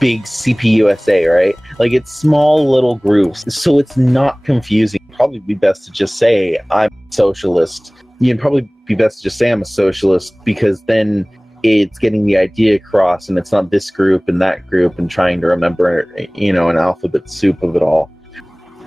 big CPUSA, right? Like it's small little groups, so it's not confusing. Probably be best to just say I'm a socialist. You'd probably be best to just say I'm a socialist because then it's getting the idea across, and it's not this group and that group, and trying to remember, you know, an alphabet soup of it all.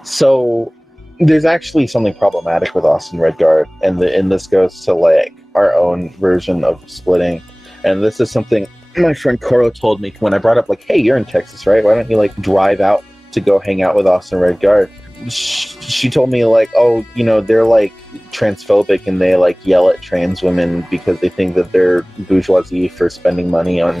So there's actually something problematic with Austin Red Guard, and the and this goes to like our own version of splitting. And this is something my friend Coro told me when I brought up like, "Hey, you're in Texas, right? Why don't you like drive out to go hang out with Austin Red Guard?" She told me like, "Oh, you know, they're like transphobic and they like yell at trans women because they think that they're bourgeoisie for spending money on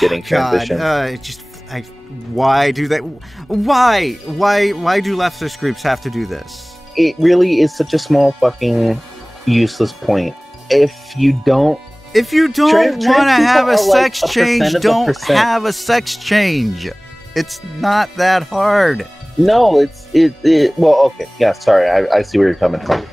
getting God, transition." uh, it just, I, why do they? Why, why, why do leftist groups have to do this? it really is such a small fucking useless point. If you don't If you don't want to have a are like sex a change, don't percent. have a sex change. It's not that hard. No, it's it. it well, okay, yeah. Sorry, I, I see where you're coming from.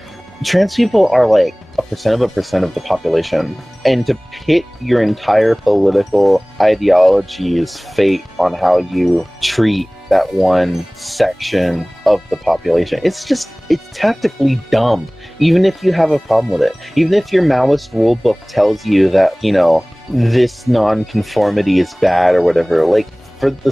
Trans people are like a percent of a percent of the population, and to pit your entire political ideology's fate on how you treat that one section of the population. It's just it's tactically dumb. Even if you have a problem with it, even if your Maoist rule book tells you that you know this non-conformity is bad or whatever, like for the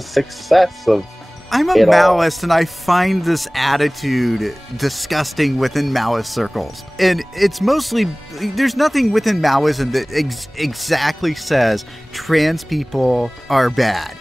success of I'm a It all. Maoist and I find this attitude disgusting within Maoist circles. And it's mostly, there's nothing within Maoism that ex- exactly says trans people are bad.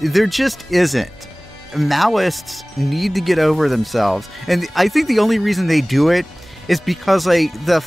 There just isn't. Maoists need to get over themselves. And I think the only reason they do it is because, like, the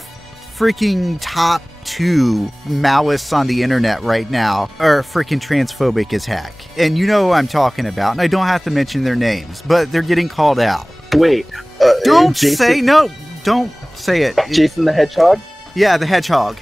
freaking top two Maoists on the internet right now are freaking transphobic as heck. And you know who I'm talking about. And I don't have to mention their names, but they're getting called out. wait, uh, Don't Jason, say, no, don't say it. Jason the Hedgehog, Yeah, the hedgehog.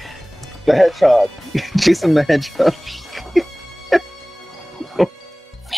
the Hedgehog, Jason the Hedgehog.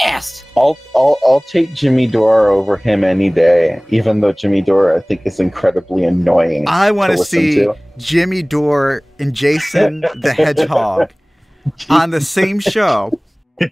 Fast. I'll I'll I'll take Jimmy Dore over him any day, even though Jimmy Dore I think is incredibly annoying. I want to listen see to. Jimmy Dore and Jason the hedgehog on the same show.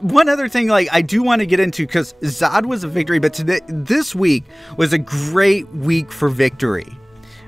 one other thing like i do want to get into because zod was a victory but today this week was a great week for victory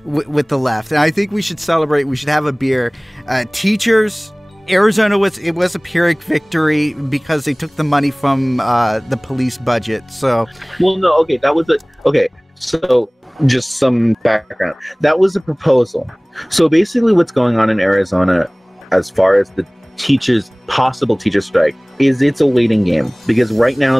w- with the left and i think we should celebrate we should have a beer uh, teachers arizona was it was a pyrrhic victory because they took the money from uh, the police budget so Well, no, okay, that was a okay. So just some background. That was a proposal. So basically, what's going on in Arizona, as far as the teachers possible teacher strike, is it's a waiting game because right now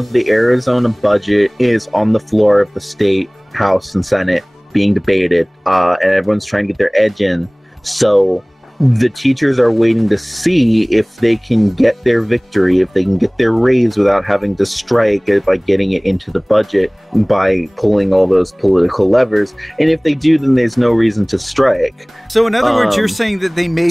the Arizona budget is on the floor of the state house and senate being debated, uh, and everyone's trying to get their edge in. So the teachers are waiting to see if they can get their victory, if they can get their raise without having to strike it by getting it into the budget by pulling all those political levers. And if they do, then there's no reason to strike. so in other words you're Um, saying that they may be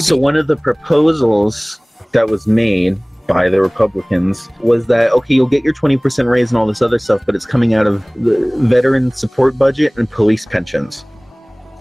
So one of the proposals that was made by the Republicans was that okay, you'll get your 20% raise and all this other stuff, but it's coming out of the veteran support budget and police pensions.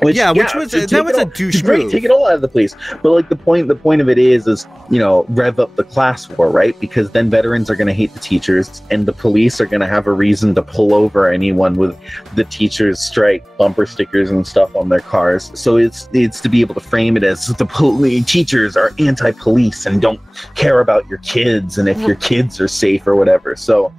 Which, Yeah, which was- take that was it a douche Great, move. take it all out of the police. But like the point, the point of it is, is you know, rev up the class war, right? Because then veterans are going to hate the teachers, and the police are going to have a reason to pull over anyone with the teachers strike bumper stickers and stuff on their cars. So it's it's to be able to frame it as the police teachers are anti-police and don't care about your kids and if your mm-hmm. kids are safe or whatever. So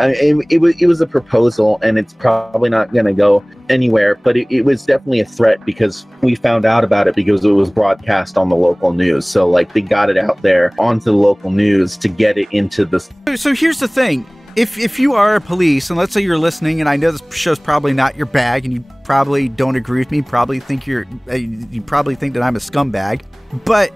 I, it, it was it was a proposal, and it's probably not going to go anywhere. But it, it was definitely a threat because we found out about it because it was broadcast on the local news. So like they got it out there onto the local news to get it into the So- So here's the thing. If if you are a police, and let's say you're listening, and I know this show's probably not your bag, and you probably don't agree with me, probably think you're, uh, you probably think that I'm a scumbag. But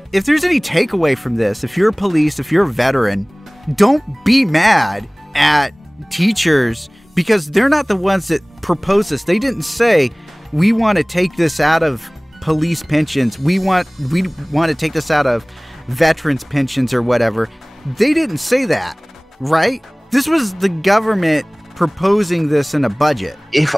if there's any takeaway from this, if you're a police, if you're a veteran, don't be mad at teachers because they're not the ones that propose this. They didn't say we want to take this out of police pensions. We want we want to take this out of veterans pensions or whatever. They didn't say that, right? This was the government proposing this in a budget. if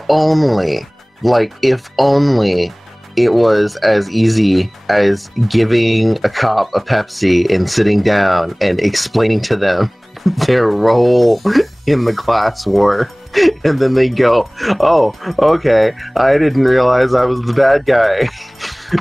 only like if only it was as easy as giving a cop a pepsi and sitting down and explaining to them their role in the class war. And then they go oh okay i didn't realize i was the bad guy.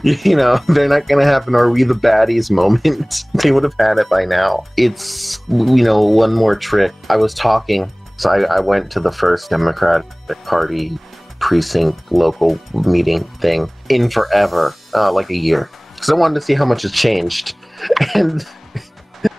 You know they're not gonna have an are we the baddies moment. They would have had it by now. It's you know one more trick. I was talking so I, I went to the first Democratic Party precinct local meeting thing in forever, uh, like a year, because I wanted to see how much has changed. And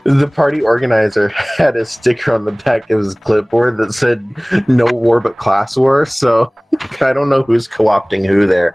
the party organizer had a sticker on the back of his clipboard that said "No war but class war." So I don't know who's co-opting who there.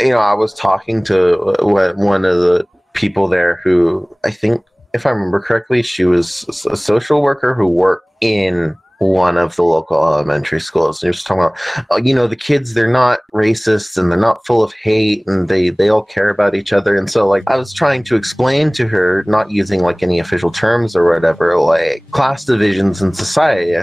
You know, I was talking to uh, one of the people there who I think, if I remember correctly, she was a social worker who worked in one of the local elementary schools. And you're just talking about, uh, you know, the kids, they're not racist and they're not full of hate and they, they all care about each other. And so, like, I was trying to explain to her, not using like any official terms or whatever, like class divisions in society. I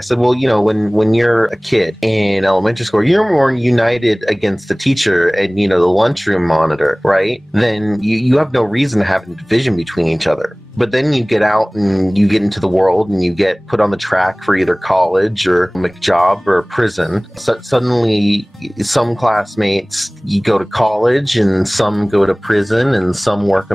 said, well, you know, when, when you're a kid in elementary school, you're more united against the teacher and, you know, the lunchroom monitor, right? Then you, you have no reason to have a division between each other But then you get out and you get into the world and you get put on the track for either college or McJob or prison. So suddenly, some classmates you go to college and some go to prison and some work a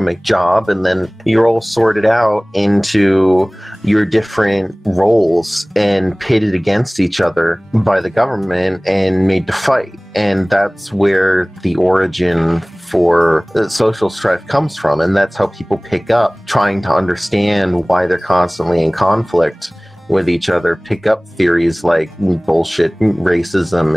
McJob, and then you're all sorted out into your different roles and pitted against each other by the government and made to fight. And that's where the origin for social strife comes from. And that's how people pick up trying to understand why they're constantly in conflict with each other, pick up theories like bullshit racism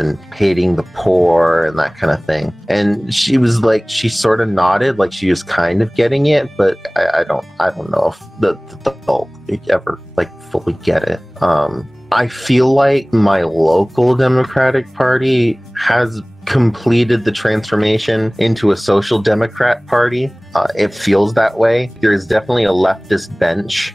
and hating the poor and that kind of thing. And she was like, she sort of nodded, like she was kind of getting it, but I, I don't, I don't know if the, the, they'll ever like fully get it. Um, I feel like my local Democratic Party has completed the transformation into a social democrat party. Uh, it feels that way. There's definitely a leftist bench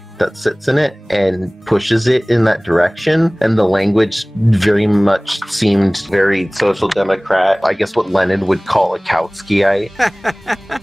that sits in it and pushes it in that direction. And the language very much seemed very social democrat. I guess what Lenin would call a Kautskyite.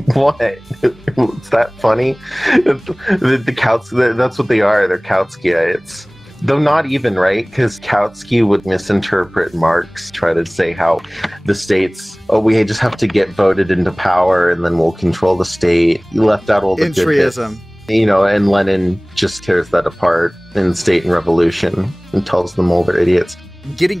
what? Is that funny? The, the Kauts, that's what they are. They're Kautskyites though not even right? Because kautsky would misinterpret marx try to say how the states oh we just have to get voted into power and then we'll control the state. You left out all the Entryism. you know and lenin just tears that apart in state and revolution and tells them all they're idiots. Getting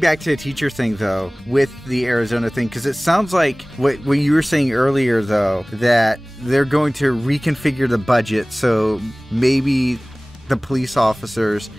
back to the teacher thing, though, with the Arizona thing, because it sounds like what, what you were saying earlier, though, that they're going to reconfigure the budget. So maybe the police officers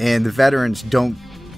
and the veterans don't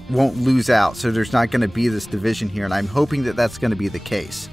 won't lose out. So there's not going to be this division here, and I'm hoping that that's going to be the case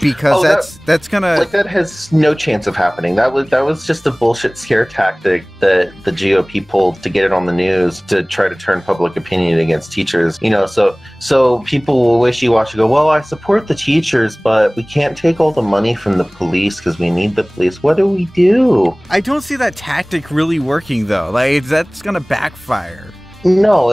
because oh, that's that, that's gonna like that has no chance of happening. That was that was just a bullshit scare tactic that the GOP pulled to get it on the news to try to turn public opinion against teachers. You know, so so people will wishy washy go, well, I support the teachers, but we can't take all the money from the police because we need the police. What do we do? I don't see that tactic really working though. Like that's gonna backfire. No,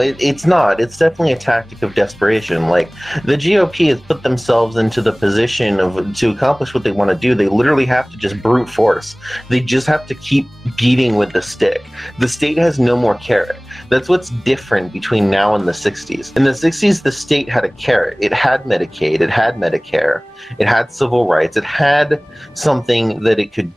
it, it's not. It's definitely a tactic of desperation. Like the GOP has put themselves into the position of to accomplish what they want to do. They literally have to just brute force. They just have to keep beating with the stick. The state has no more carrot. That's what's different between now and the 60s. In the 60s, the state had a carrot. It had Medicaid, it had Medicare, it had civil rights, it had something that it could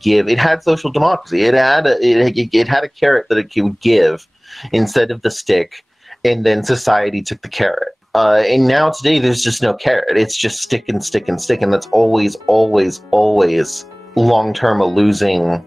give. It had social democracy. It had a, it, it had a carrot that it could give instead of the stick, and then society took the carrot. Uh, and now today, there's just no carrot. It's just stick and stick and stick, and that's always, always, always long term a losing,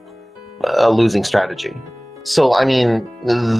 a losing strategy. So I mean,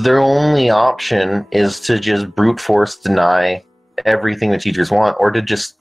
their only option is to just brute force deny everything the teachers want or to just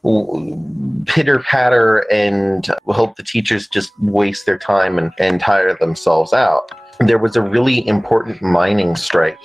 pitter patter and hope the teachers just waste their time and, and tire themselves out there was a really important mining strike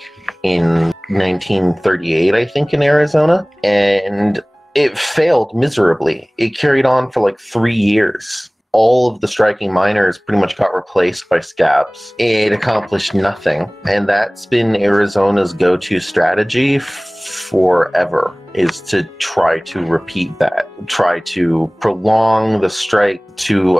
in 1938, I think, in Arizona, and it failed miserably. It carried on for like three years. All of the striking miners pretty much got replaced by scabs. It accomplished nothing. And that's been Arizona's go to strategy forever is to try to repeat that, try to prolong the strike to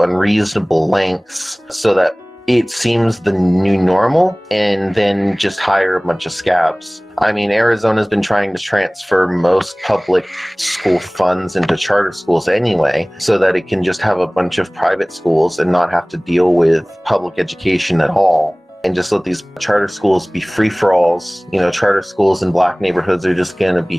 unreasonable lengths so that it seems the new normal and then just hire a bunch of scabs. I mean, Arizona's been trying to transfer most public school funds into charter schools anyway, so that it can just have a bunch of private schools and not have to deal with public education at all. And just let these charter schools be free for alls. You know, charter schools in black neighborhoods are just gonna be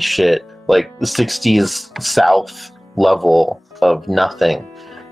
shit. Like the 60s South level of nothing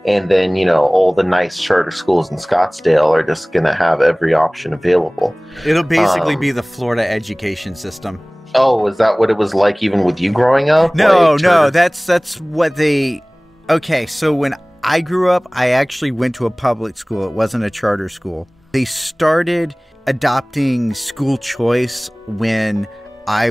and then you know all the nice charter schools in Scottsdale are just going to have every option available. It'll basically um, be the Florida education system. Oh, is that what it was like even with you growing up? No, like no, that's that's what they Okay, so when I grew up, I actually went to a public school. It wasn't a charter school. They started adopting school choice when I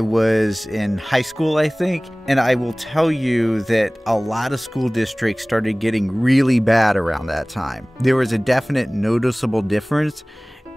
was in high school, I think, and I will tell you that a lot of school districts started getting really bad around that time. There was a definite noticeable difference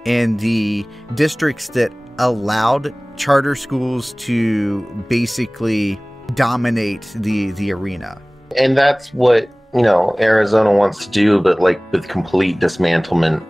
in the districts that allowed charter schools to basically dominate the the arena. And that's what, you know, Arizona wants to do but like with complete dismantlement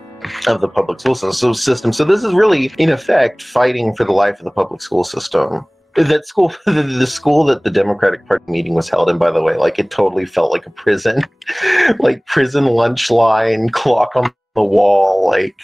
of the public school system. So this is really, in effect, fighting for the life of the public school system. That school, the, the school that the Democratic Party meeting was held in, by the way, like it totally felt like a prison, like prison lunch line, clock on the wall, like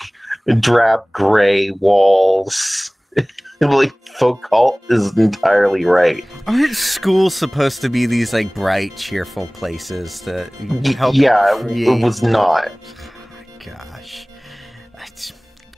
drab gray walls. like Foucault is entirely right. Aren't schools supposed to be these like bright, cheerful places that help? Yeah, it was not. Oh gosh,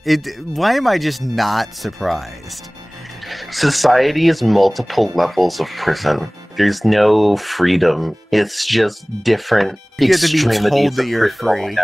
it. Why am I just not surprised? Society is multiple levels of prison. There's no freedom. It's just different. You have to be told that you're free.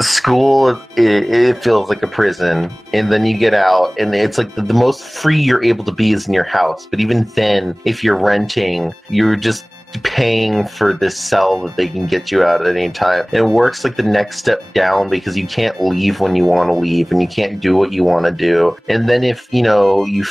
School it, it, feels like a prison and then you get out and it's like the, the, most free you're able to be is in your house but even then if you're renting you're just paying for this cell that they can get you out at any time. And it works like the next step down because you can't leave when you want to leave and you can't do what you want to do. And then if, you know, you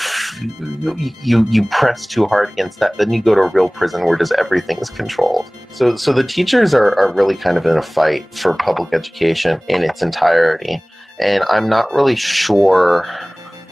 you you press too hard against that, then you go to a real prison where just everything is controlled. So so the teachers are, are really kind of in a fight for public education in its entirety. And I'm not really sure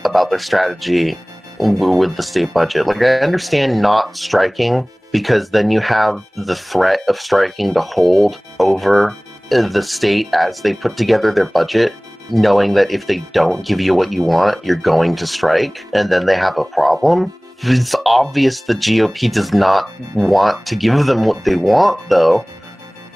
about their strategy with the state budget. Like I understand not striking because then you have the threat of striking to hold over the state as they put together their budget knowing that if they don't give you what you want you're going to strike and then they have a problem it's obvious the gop does not want to give them what they want though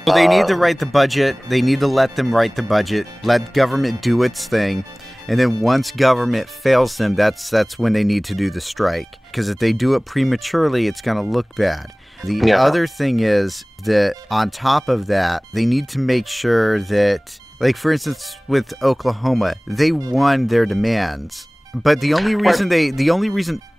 well, they need to um, write the budget. They need to let them write the budget. Let government do its thing, and then once government fails them, that's that's when they need to do the strike because if they do it prematurely, it's going to look bad. The yeah. other thing is that on top of that, they need to make sure that, like for instance, with Oklahoma, they won their demands, but the only reason they, the only reason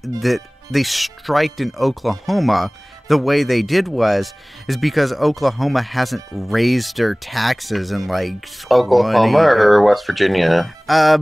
that they striked in Oklahoma the way they did was is because Oklahoma hasn't raised their taxes in like Oklahoma or West Virginia. Uh,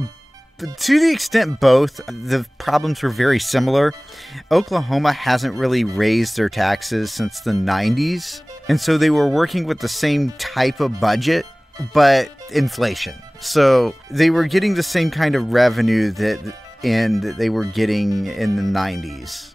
to the extent both, the problems were very similar. Oklahoma hasn't really raised their taxes since the 90s, and so they were working with the same type of budget, but inflation. So they were getting the same kind of revenue that and that they were getting in the 90s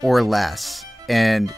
or less. And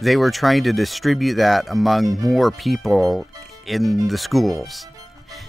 they were trying to distribute that among more people in the schools.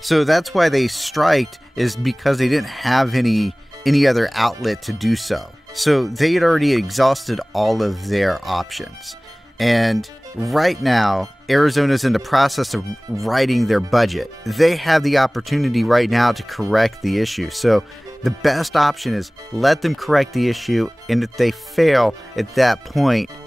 So that's why they striked is because they didn't have any any other outlet to do so. So they had already exhausted all of their options. And right now, Arizona's in the process of writing their budget. They have the opportunity right now to correct the issue. So the best option is let them correct the issue. And if they fail at that point,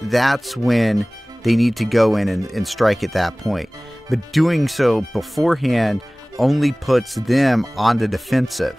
that's when they need to go in and, and strike at that point. But doing so beforehand only puts them on the defensive.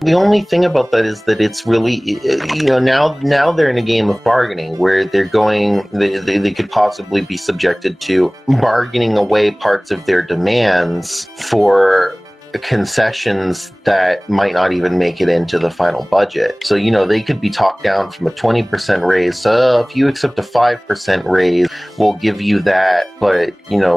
The only thing about that is that it's really, you know, now now they're in a game of bargaining where they're going, they, they, they could possibly be subjected to bargaining away parts of their demands for concessions that might not even make it into the final budget. So, you know, they could be talked down from a 20% raise. So, if you accept a 5% raise, we'll give you that. But, you know,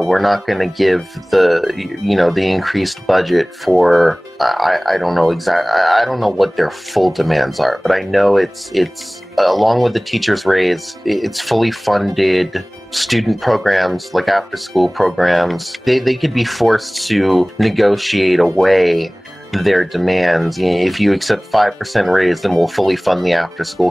we're not going to give the, you know, the increased budget for, I, I don't know exactly, I don't know what their full demands are, but I know it's, it's, along with the teacher's raise, it's fully funded student programs like after school programs. They, they could be forced to negotiate away their demands. You know, if you accept 5% raise then we'll fully fund the after school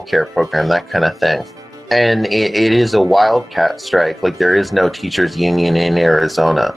care program that kind of thing. And it, it is a wildcat strike. Like there is no teachers union in arizona.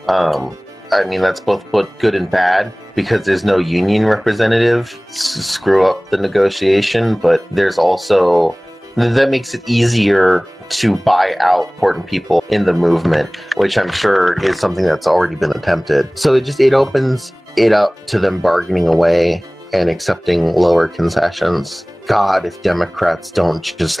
Um, i mean that's both good and bad because there's no union representative screw up the negotiation but there's also that makes it easier to buy out important people in the movement, which I'm sure is something that's already been attempted. So it just it opens it up to them bargaining away and accepting lower concessions. God, if Democrats don't just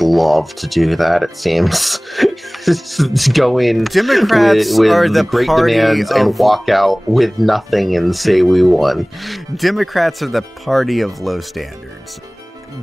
love to do that, it seems. go in Democrats with, with are the great demands of... and walk out with nothing and say we won. Democrats are the party of low standards.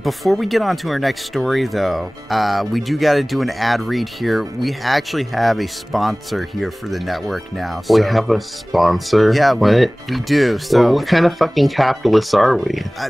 before we get on to our next story, though, uh, we do got to do an ad read here. We actually have a sponsor here for the network now. So, we have a sponsor. yeah, we, What? we do. So So, what kind of fucking capitalists are we? uh,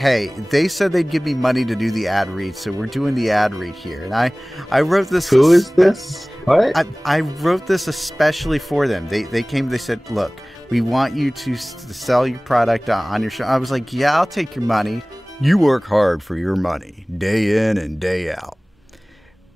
hey, they said they'd give me money to do the ad read, so we're doing the ad read here. And I, I wrote this. Who is this? What? I, I wrote this especially for them. They they came. They said, "Look, we want you to, to sell your product on, your show." I was like, "Yeah, I'll take your money. You work hard for your money, day in and day out.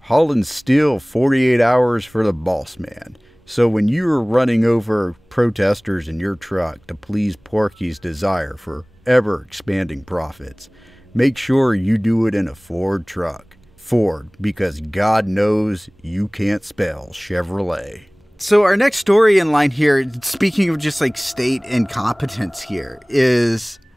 Hauling steel 48 hours for the boss man. So when you are running over protesters in your truck to please Porky's desire for ever expanding profits, make sure you do it in a Ford truck. Ford, because God knows you can't spell Chevrolet. So our next story in line here, speaking of just like state incompetence here, is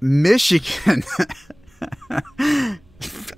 Michigan.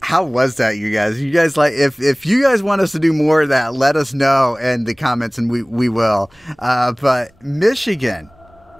How was that, you guys? You guys like if if you guys want us to do more of that, let us know in the comments, and we we will. Uh, but Michigan,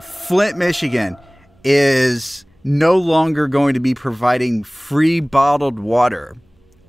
Flint, Michigan, is no longer going to be providing free bottled water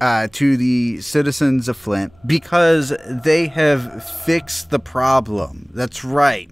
uh, to the citizens of Flint because they have fixed the problem. That's right.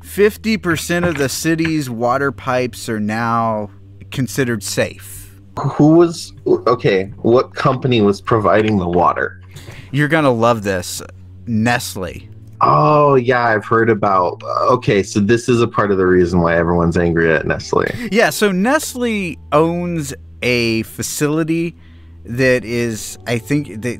50% of the city's water pipes are now considered safe. Who was okay? What company was providing the water? You're going to love this. Nestle. Oh yeah, I've heard about. Uh, okay, so this is a part of the reason why everyone's angry at Nestle. Yeah, so Nestle owns a facility that is, I think that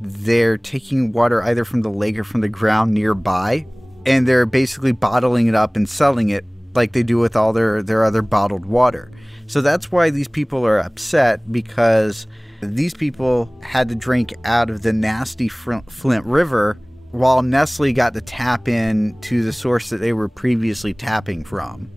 they're taking water either from the lake or from the ground nearby, and they're basically bottling it up and selling it like they do with all their, their other bottled water. So that's why these people are upset because these people had to drink out of the nasty Flint River while Nestle got to tap in to the source that they were previously tapping from.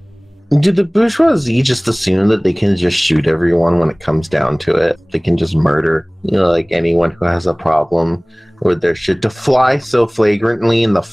Do the bourgeoisie just assume that they can just shoot everyone when it comes down to it? They can just murder, you know, like anyone who has a problem with their shit to fly so flagrantly in the f-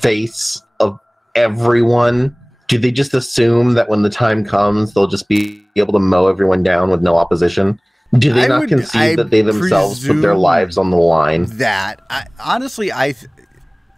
face of everyone. Do they just assume that when the time comes, they'll just be able to mow everyone down with no opposition? Do they I not would- concede I that they themselves put their lives on the line? that. I, honestly i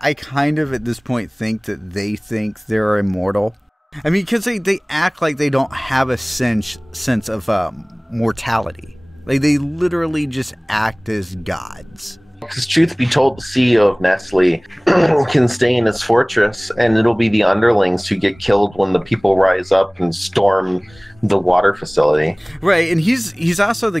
i kind of at this point think that they think they're immortal. I mean because they, they act like they don't have a sense sense of um, mortality. Like they literally just act as gods. Because truth be told, the CEO of Nestle can stay in his fortress, and it'll be the underlings who get killed when the people rise up and storm the water facility. right and he's he's also the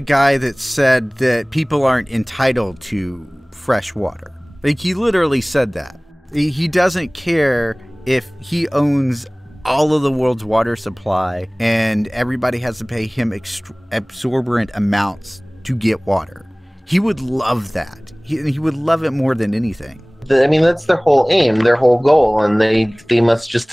guy that said that people aren't entitled to fresh water. Like he literally said that. He, he doesn't care if he owns all of the world's water supply and everybody has to pay him exorbitant amounts to get water. He would love that. He, he would love it more than anything. I mean, that's their whole aim, their whole goal, and they they must just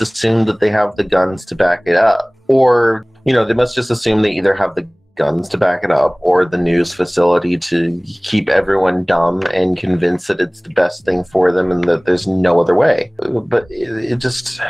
assume that they have the guns to back it up, or you know, they must just assume they either have the guns to back it up or the news facility to keep everyone dumb and convince that it's the best thing for them and that there's no other way. But it, it just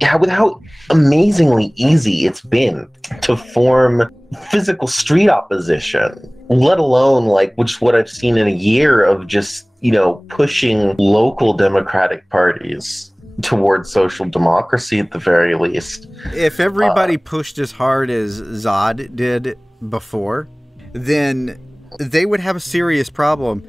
yeah, with how amazingly easy it's been to form physical street opposition, let alone like which what I've seen in a year of just, you know, pushing local democratic parties towards social democracy at the very least. if everybody uh, pushed as hard as ZAD did before then they would have a serious problem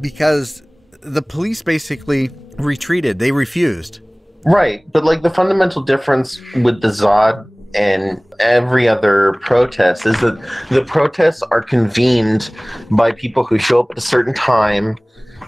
because the police basically retreated they refused Right, but like the fundamental difference with the ZAD and every other protest is that the protests are convened by people who show up at a certain time.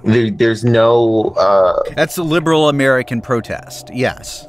There, there's no, uh, That's a liberal American protest. Yes.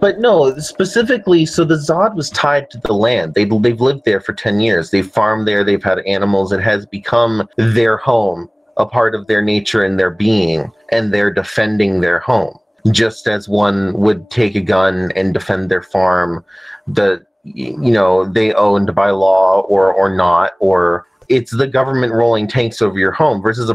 but no, specifically. So the ZAD was tied to the land. They they've lived there for ten years. They've farmed there. They've had animals. It has become their home, a part of their nature and their being, and they're defending their home. Just as one would take a gun and defend their farm the you know they owned by law or or not or it's the government rolling tanks over your home versus a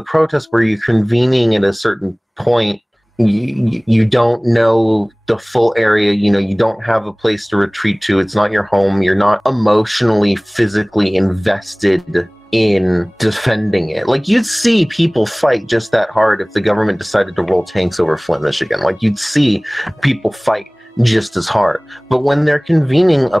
protest where you're convening at a certain point. You, you don't know the full area you know you don't have a place to retreat to. It's not your home. You're not emotionally physically invested in defending it. Like you'd see people fight just that hard if the government decided to roll tanks over flint michigan. Like you'd see people fight just as hard but when they're convening a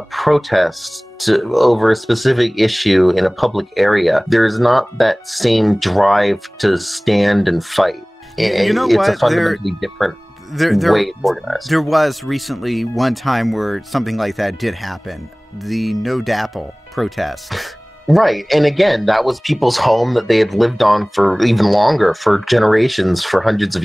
protest to, over a specific issue in a public area there's not that same drive to stand and fight You know it's what? a fundamentally different There, there, way of organized. there was recently one time where something like that did happen. The No DAPL protest. Right. And again, that was people's home that they had lived on for even longer, for generations, for hundreds of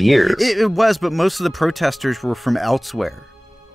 years. It, it was, but most of the protesters were from elsewhere,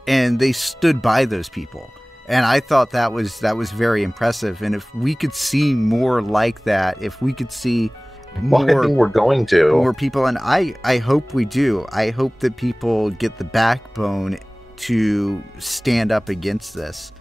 and they stood by those people. And I thought that was that was very impressive. And if we could see more like that, if we could see well, I more think we're going to. more people, and I I hope we do. I hope that people get the backbone to stand up against this.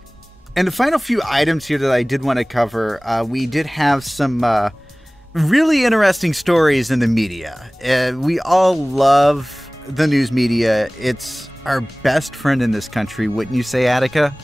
And the final few items here that I did want to cover, uh, we did have some uh, really interesting stories in the media. Uh, we all love the news media. It's our best friend in this country, wouldn't you say, Attica?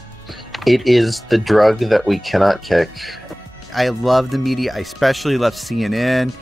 It is the drug that we cannot kick. I love the media. I especially love CNN.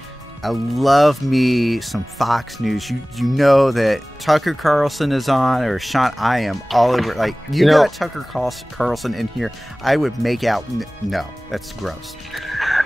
I love me some Fox News. You you know that Tucker Carlson is on or Sean. I am all over. Like you, You know- got Tucker Carlson in here. I would make out. n- No, that's gross.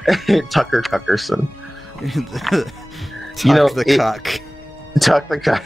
Tucker Cuckerson. Tuck You know, the it- cuck. Tuck the Cuck.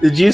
Did you?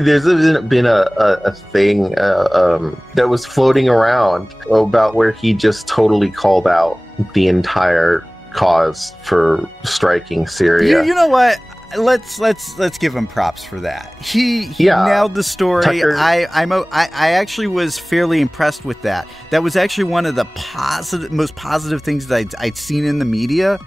There's been a, a, a thing uh, um, that was floating around about where he just totally called out the entire cause for striking Syria. You, you know what? Let's let's let's give him props for that. He, he Yeah. nailed the story. Tucker- I I'm o- I I actually was fairly impressed with that. That was actually one of the positive most positive things that I'd, I'd seen in the media,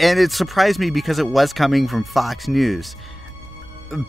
and it surprised me because it was coming from Fox News.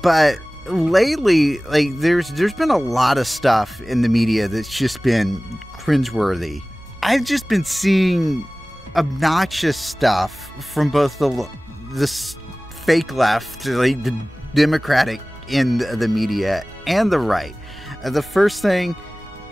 But lately, like there's there's been a lot of stuff in the media that's just been cringeworthy. I've just been seeing obnoxious stuff from both the this fake left, like the Democratic in the media and the right. Uh, the first thing,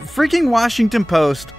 freaking Washington Post.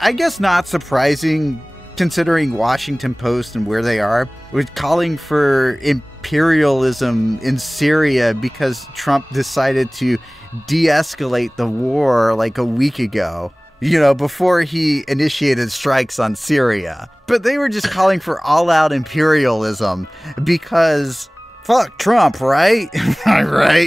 I guess not surprising considering Washington Post and where they are, was calling for imperialism in Syria because Trump decided to de escalate the war like a week ago, you know, before he initiated strikes on Syria. But they were just calling for all out imperialism because. Fuck Trump, right? right?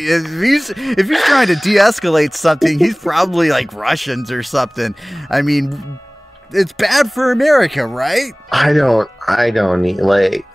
If he's if he's trying to de-escalate something, he's probably like Russians or something. I mean, it's bad for America, right? I don't. I don't need like.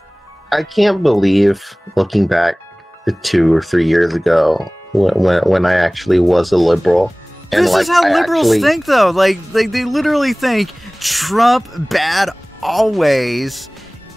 I can't believe looking back to two or three years ago when when, when I actually was a liberal. And this like, is how I liberals actually- think, though. Like, like they literally think Trump bad always,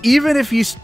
even if he's.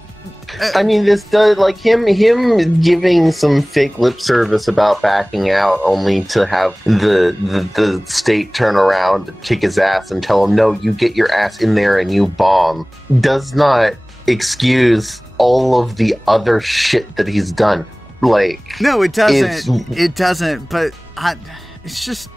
I mean, this does like him him giving some fake lip service about backing out, only to have the the, the state turn around and kick his ass and tell him, "No, you get your ass in there and you bomb." Does not excuse all of the other shit that he's done. Like, No, it doesn't. It doesn't. But I, it's just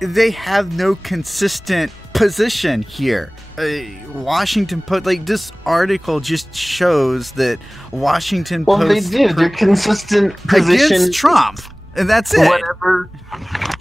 they have no consistent position here. Uh, Washington Post, like this article, just shows that Washington well, they Post do. Their consistent position against Trump, and that's it. whatever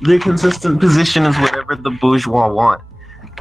their consistent position is whatever the bourgeois want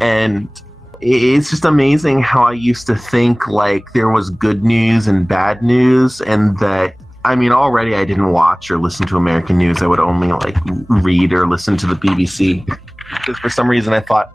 and it's just amazing how i used to think like there was good news and bad news and that i mean already i didn't watch or listen to american news i would only like read or listen to the bbc because for some reason i thought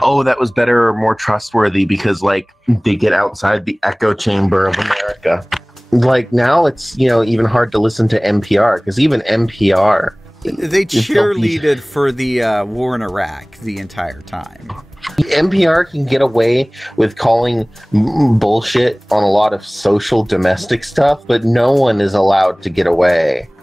oh that was better or more trustworthy because like they get outside the echo chamber of america like now it's you know even hard to listen to npr because even npr They It's so cheerleaded for the uh, war in Iraq the entire time. NPR can get away with calling bullshit on a lot of social domestic stuff, but no one is allowed to get away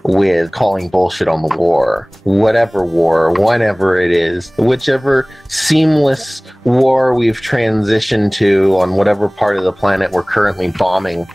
with calling bullshit on the war. Whatever war, whenever it is, whichever seamless war we've transitioned to on whatever part of the planet we're currently bombing.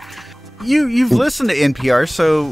You you've listened to NPR, so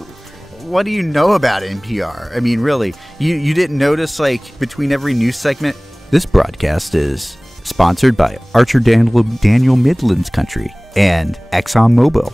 what do you know about NPR? I mean, really, you you didn't notice like between every news segment. This broadcast is sponsored by Archer Daniel, Daniel Midlands Country and ExxonMobil.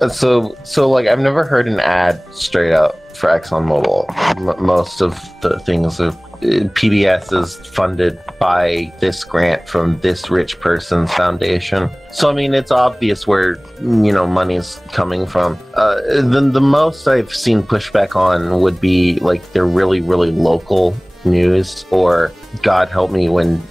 Uh, So, so like I've never heard an ad straight up for ExxonMobil. M- most of the things are PBS is funded by this grant from this rich person's foundation. So I mean, it's obvious where you know money's coming from. Uh, the the most I've seen pushback on would be like they're really really local news or God help me when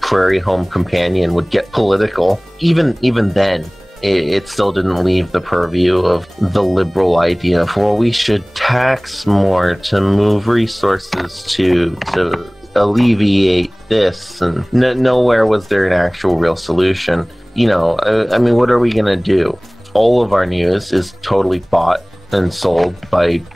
Prairie Home Companion would get political. Even even then, it, it still didn't leave the purview of the liberal idea of well we should tax more to move resources to to alleviate this and nowhere was there an actual real solution. You know I, I mean what are we gonna do? All of our news is totally bought and sold by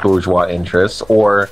bourgeois interests or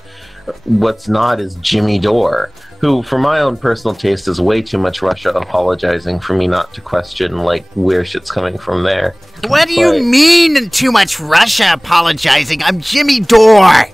what's not is jimmy dore who for my own personal taste is way too much russia apologizing for me not to question like where shit's coming from there What do you mean too much Russia apologizing? I'm Jimmy Dore.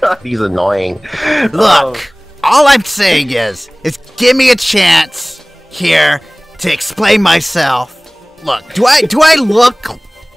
God, he's annoying. Look, Oh, all I'm saying is, is give me a chance here to explain myself. Look, do I do I look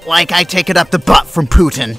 like I take it up the butt from Putin?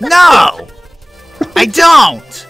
no, I don't.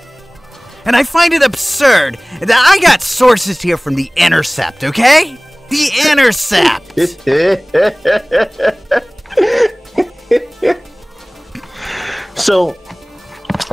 And I find it absurd that I got sources here from the Intercept. Okay, the Intercept. so,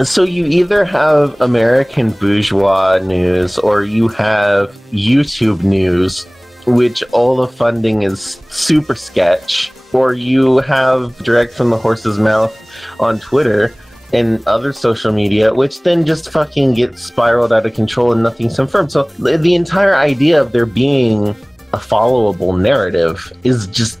so you either have American bourgeois news or you have YouTube news, which all the funding is super sketch, or you have direct from the horse's mouth on Twitter and other social media, which then just fucking gets spiraled out of control and nothing's confirmed. So the entire idea of there being a followable narrative is just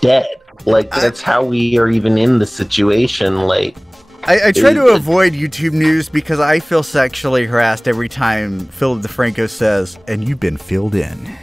dead. Like that's how we are even in the situation. Like I, I try to avoid YouTube news because I feel sexually harassed every time Philip DeFranco says, "And you've been filled in."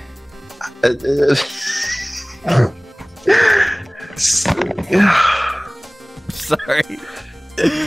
uh, uh, Sorry.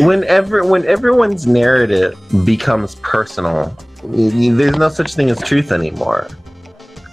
Whenever when everyone's narrative becomes personal, there's no such thing as truth anymore,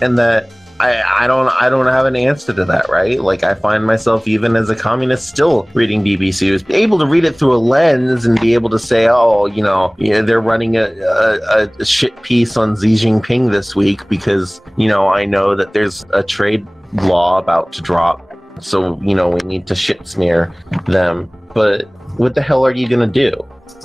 and that. I, I don't I don't have an answer to that, right? Like I find myself even as a communist still reading BBC, who's able to read it through a lens and be able to say, oh, you know, yeah, they're running a, a, a shit piece on Xi Jinping this week because you know I know that there's a trade law about to drop, so you know we need to shit smear them. But what the hell are you gonna do?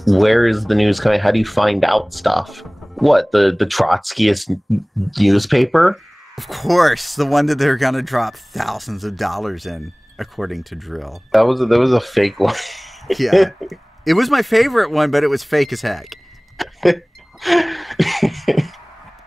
Where is the news coming? How do you find out stuff? What the the Trotskyist newspaper? Of course, the one that they're gonna drop thousands of dollars in, according to Drill. That was a, that was a fake one. Yeah. it was my favorite one, but it was fake as heck.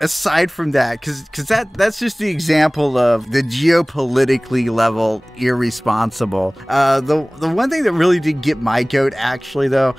Aside from that, because because that that's just the example of the geopolitically level irresponsible. Uh, the the one thing that really did get my goat actually though,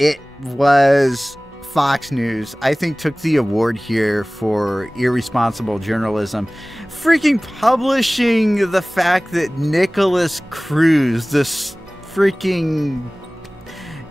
it was Fox News. I think took the award here for irresponsible journalism, freaking publishing the fact that Nikolas Cruz, this freaking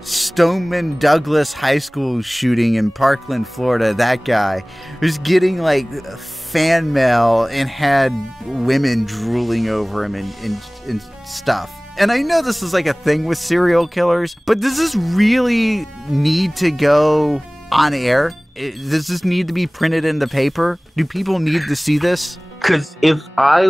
Stoneman Douglas High School shooting in Parkland, Florida. That guy was getting like fan mail and had women drooling over him and, and, and stuff. And I know this is like a thing with serial killers, but does this really need to go on air? Does this need to be printed in the paper? Do people need to see this? Because if I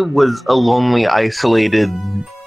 was a lonely, isolated,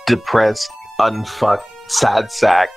depressed, unfucked, sad sack,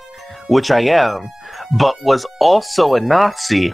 which I am, but was also a Nazi,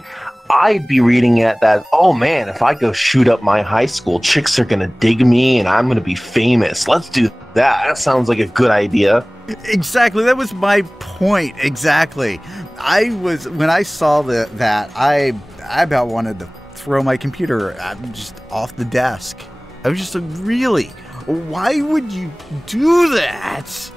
I'd be reading at that. Oh man, if I go shoot up my high school, chicks are gonna dig me, and I'm gonna be famous. Let's do that. That sounds like a good idea. Exactly. That was my point. Exactly. I was when I saw the, that I I about wanted to throw my computer just off the desk. I was just like, really? Why would you do that?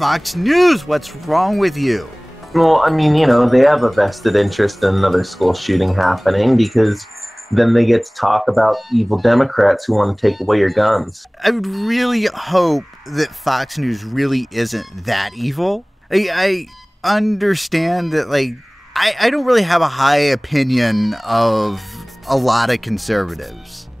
Fox News, what's wrong with you? Well, I mean, you know, they have a vested interest in another school shooting happening because then they get to talk about evil Democrats who want to take away your guns. I would really hope that Fox News really isn't that evil. I, I understand that like I, I don't really have a high opinion of a lot of conservatives,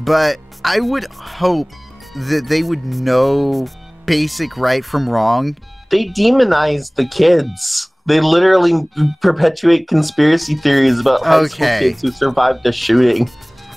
but I would hope that they would know basic right from wrong. They demonize the kids. They literally perpetuate conspiracy theories about high school Okay. kids who survived the shooting.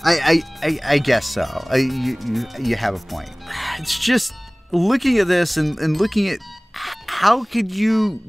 I, I, I, guess so. I, you, you, you have a point. It's just looking at this and, and looking at how could you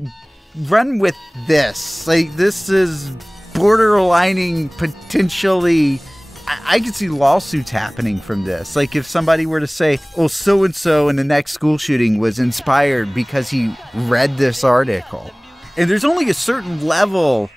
run with this? Like, this is borderlining potentially. I, I could see lawsuits happening from this. Like, if somebody were to say, oh, so and so in the next school shooting was inspired because he read this article. And there's only a certain level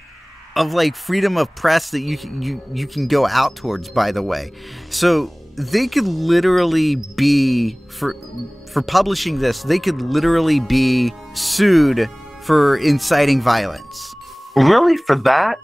of like freedom of press that you you you can go out towards by the way so they could literally be for for publishing this they could literally be sued for inciting violence Really, for that?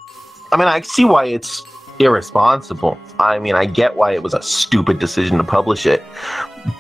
I mean, I see why it's irresponsible. I mean, I get why it was a stupid decision to publish it,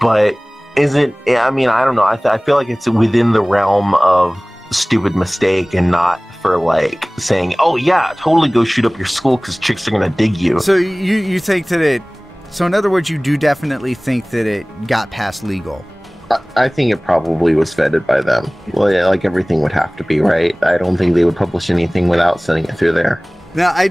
but isn't I mean, I don't know. I, th- I feel like it's within the realm of stupid mistake and not for like saying, "Oh yeah, totally go shoot up your school because chicks are gonna dig you." so you you think that it so in other words you do definitely think that it got past legal I- I think it probably was vetted by them. Well, yeah, like everything would have to be, right? I don't think they would publish anything without sending it through there. Now, I,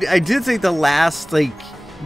I did think the last like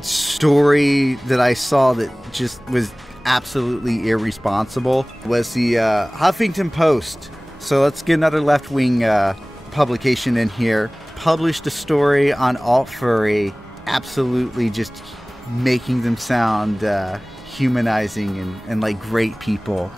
story that I saw that just was absolutely irresponsible was the uh, Huffington Post. So let's get another left wing uh, publication in here. Published a story on alt furry, absolutely just making them sound uh, humanizing and, and like great people.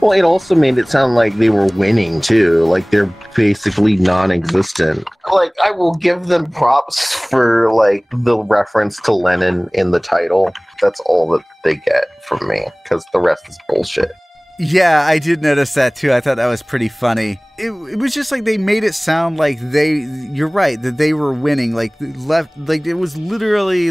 Well, it also made it sound like they were winning too. Like they're basically non-existent. Like I will give them props for like the reference to Lenin in the title. That's all that they get from me because the rest is bullshit. Yeah, I did notice that too. I thought that was pretty funny. It, it was just like they made it sound like they. You're right that they were winning. Like left, like it was literally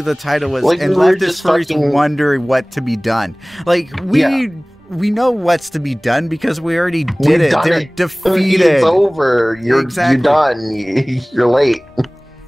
the title was Like, and we were leftist just furries fucking- wonder what to be done. Like we Yeah. We know what's to be done because we already did We've it. done They're it. defeated. It's over. You're Exactly. you're done. You- You're late.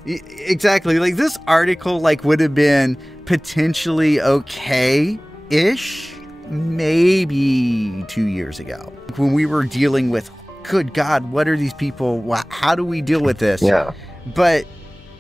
Exactly. Like this article like would have been potentially okay-ish maybe 2 years ago when we were dealing with good god, what are these people? How do we deal with this? Yeah. But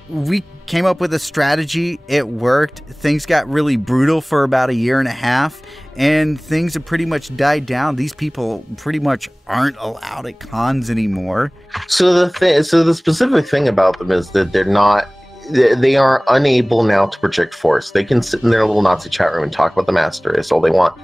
we came up with a strategy. It worked. Things got really brutal for about a year and a half, and things have pretty much died down. These people pretty much aren't allowed at cons anymore. So the thing, so the specific thing about them is that they're not. they- are unable now to project force. They can sit in their little Nazi chat room and talk about the master is all they want,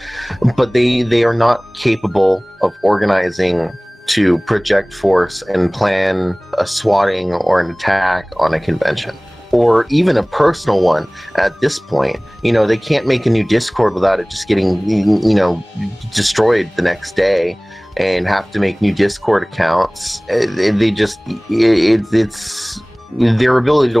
but they they are not capable of organizing to project force and plan a swatting or an attack on a convention or even a personal one at this point. You know they can't make a new discord without it just getting you know destroyed the next day and have to make new discord accounts. They just it, it's their ability to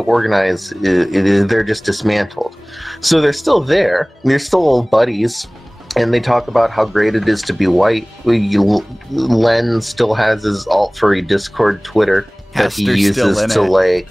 organize they're just dismantled. So they're still there. They're still old buddies and they talk about how great it is to be white. Len still has his alt furry Discord Twitter that he Hester's still uses to it. like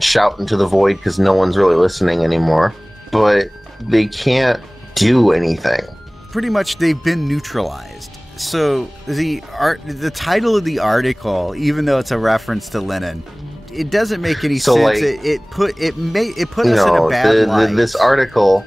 shout into the void because no one's really listening anymore. But they can't do anything. pretty much they've been neutralized. So the art, the title of the article, even though it's a reference to Lenin, it doesn't make any So, sense. like- it, it put it made it put you us in a bad the, the, this article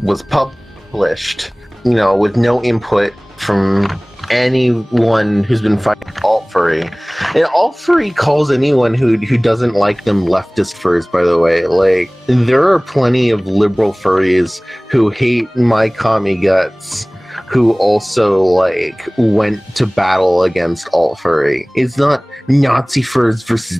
was published, you know, with no input from anyone who's been fighting alt furry. And alt furry calls anyone who who doesn't like them leftist furs. By the way, like there are plenty of liberal furries who hate my commie guts. Who also like went to battle against alt furry. It's not Nazi furs versus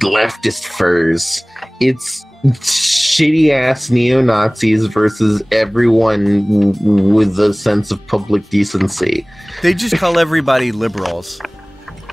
leftist furs. It's shitty ass neo Nazis versus everyone w- with a sense of public decency. they just call everybody liberals.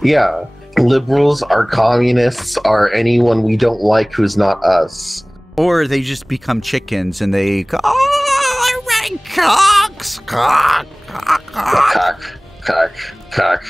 Yeah, liberals are communists, are anyone we don't like who's not us. Or they just become chickens and they go, oh, right, cocks, cock, cock, cock. Cock, cock, cock.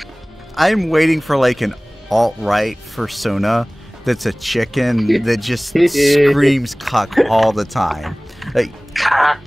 I'm waiting for like an alt right persona that's a chicken that just screams cuck all the time. Like, ca-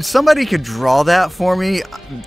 somebody could draw that for me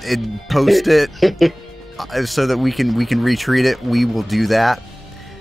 and post it uh, so that we can we can retweet it. We will do that.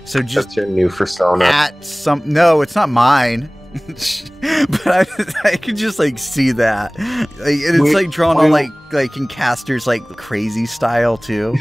So just That's your new persona. at some no it's not mine but I, I could just like see that like, and it's like drawn on like like in casters like crazy style too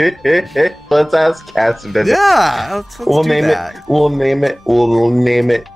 Let's ask Cass. if yeah let's, let's we'll name that it. We'll name it. We'll name it.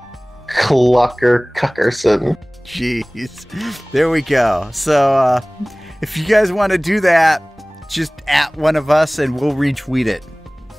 Clucker Cuckerson. jeez there we go so uh if you guys want to do that just at one of us and we'll retweet it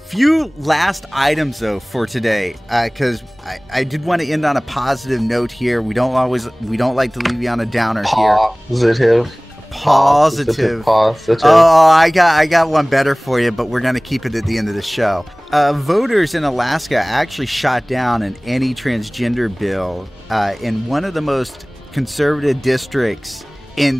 few last items though for today because I, I did want to end on a positive note here we don't always we don't like to leave you on a downer here Positive. Positive Positive. Oh, I got I got one better for you, but we're gonna keep it at the end of the show. Uh, voters in Alaska actually shot down an anti-transgender bill uh, in one of the most conservative districts in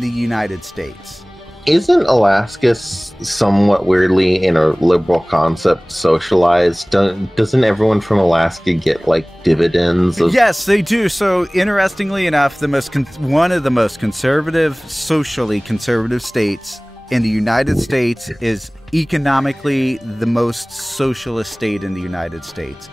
the United States. Isn't Alaska somewhat weirdly in a liberal concept socialized? Doesn't everyone from Alaska get like dividends? Of, Yes, they do. So, interestingly enough, the most con- one of the most conservative, socially conservative states in the United States is economically the most socialist state in the United States.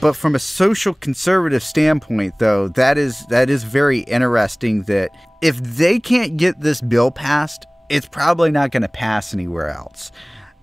But from a social conservative standpoint, though, that is that is very interesting. That if they can't get this bill passed, it's probably not going to pass anywhere else.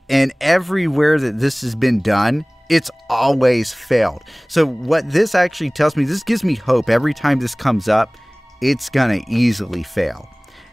And everywhere that this has been done, it's always failed. So what this actually tells me, this gives me hope every time this comes up, it's gonna easily fail.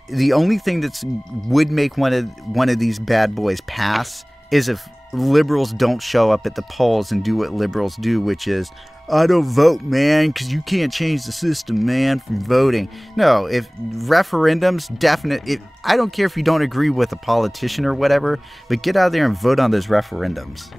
The only thing that would make one of one of these bad boys pass is if liberals don't show up at the polls and do what liberals do, which is I don't vote, man, because you can't change the system, man, from voting. No, if referendums, definite. If, I don't care if you don't agree with a politician or whatever, but get out there and vote on those referendums.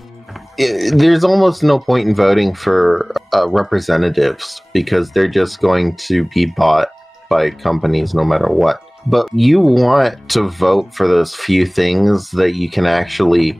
I- there's almost no point in voting for uh, representatives because they're just going to be bought by companies no matter what. But you want to vote for those few things that you can actually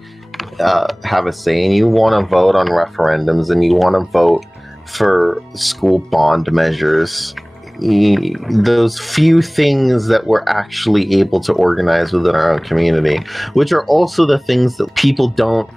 uh, have a say in. You want to vote on referendums and you want to vote for school bond measures. Those few things that we're actually able to organize within our own community, which are also the things that people don't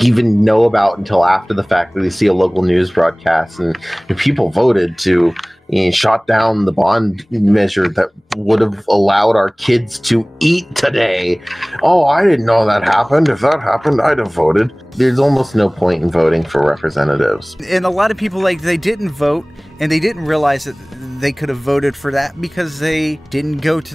even know about until after the fact that they see a local news broadcast and people voted to know, shot down the bond measure that would have allowed our kids to eat today. Oh, I didn't know that happened. If that happened, I'd have voted. There's almost no point in voting for representatives. and a lot of people like they didn't vote and they didn't realize that they could have voted for that because they didn't go to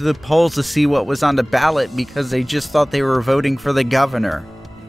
the polls to see what was on the ballot because they just thought they were voting for the governor.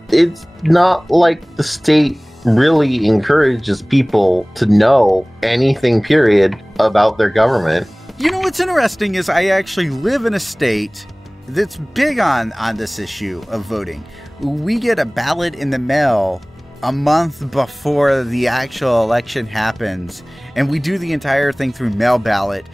It's not like the state really encourages people to know anything, period, about their government. You know what's interesting is I actually live in a state that's big on on this issue of voting. We get a ballot in the mail a month before the actual election happens and we do the entire thing through mail ballot.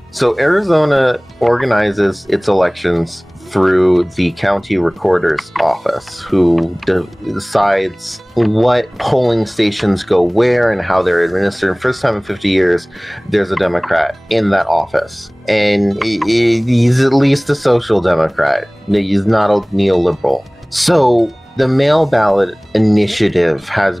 So Arizona organizes its elections through the county recorder's office, who de- decides what polling stations go where and how they're administered. First time in 50 years, there's a Democrat in that office, and he's at least a social Democrat. He's not a neoliberal. So the mail ballot initiative has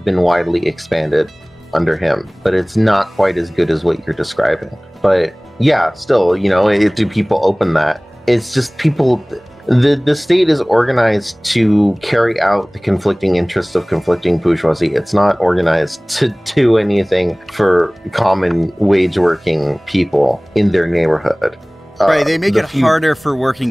been widely expanded under him, but it's not quite as good as what you're describing. But yeah, still, you know, it, do people open that? It's just people. The the state is organized to carry out the conflicting interests of conflicting bourgeoisie. It's not organized to do anything for common wage working people in their neighborhood. Uh, right, they make the it few- harder for working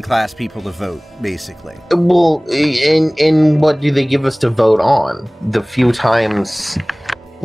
class people to vote basically. well, and and what do they give us to vote on? The few times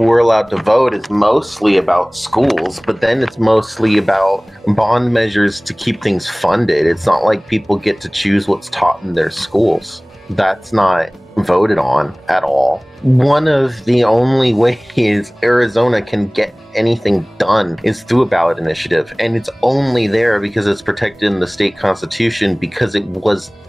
we're allowed to vote is mostly about schools, but then it's mostly about bond measures to keep things funded. It's not like people get to choose what's taught in their schools. That's not voted on at all. One of the only ways Arizona can get anything done is through a ballot initiative. And it's only there because it's protected in the state constitution because it was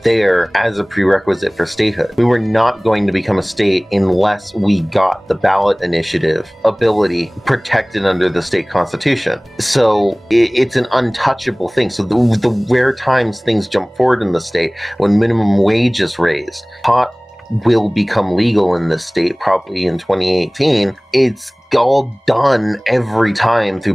there as a prerequisite for statehood. We were not going to become a state unless we got the ballot initiative ability protected under the state constitution. So it, it's an untouchable thing. So the, the rare times things jump forward in the state when minimum wage is raised, pot will become legal in this state probably in 2018. It's all done every time through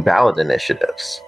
ballot initiatives.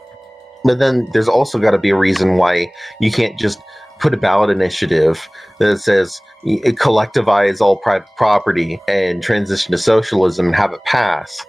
But then there's also got to be a reason why you can't just put a ballot initiative that says it collectivize all private property and transition to socialism and have it pass.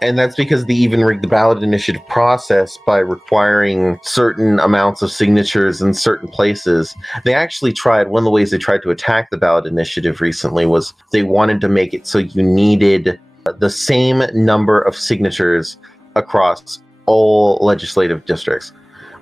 And that's because they even rigged the ballot initiative process by requiring certain amounts of signatures in certain places. They actually tried, one of the ways they tried to attack the ballot initiative recently was they wanted to make it so you needed uh, the same number of signatures across all legislative districts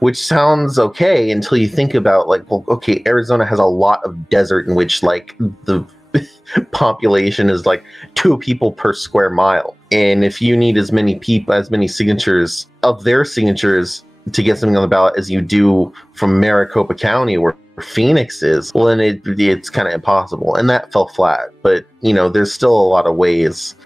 which sounds okay until you think about like well okay arizona has a lot of desert in which like the population is like two people per square mile. And if you need as many people as many signatures of their signatures to get something on the ballot as you do from maricopa county where Phoenix is, well, then it, it's kind of impossible. And that fell flat. But, you know, there's still a lot of ways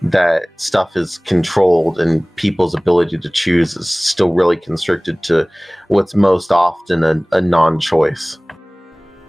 that stuff is controlled and people's ability to choose is still really constricted to what's most often a, a non choice.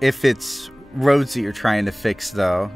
If it's roads that you're trying to fix, though,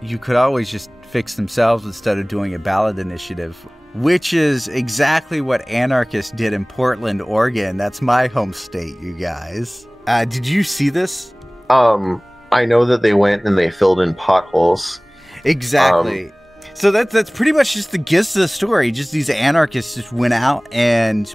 you could always just fix themselves instead of doing a ballot initiative which is exactly what anarchists did in Portland, Oregon. That's my home state, you guys. Uh, did you see this? Um, I know that they went and they filled in potholes. Exactly. Um, so that's that's pretty much just the gist of the story. Just these anarchists just went out and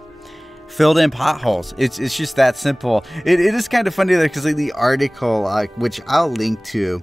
filled in potholes. It's it's just that simple. It, it is kind of funny though because like the article, like which I'll link to,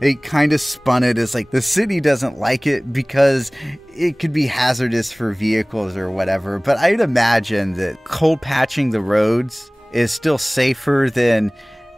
it kind of spun it as like the city doesn't like it because it could be hazardous for vehicles or whatever. But I'd imagine that cold patching the roads is still safer than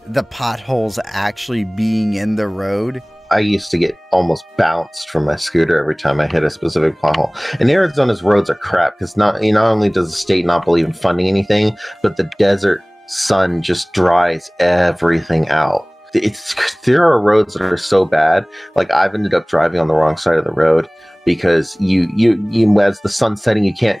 the potholes actually being in the road. I used to get almost bounced from my scooter every time I hit a specific pothole. And Arizona's roads are crap because not not only does the state not believe in funding anything, but the desert sun just dries everything out. It's there are roads that are so bad. Like I've ended up driving on the wrong side of the road because you you you as the sun's setting you can't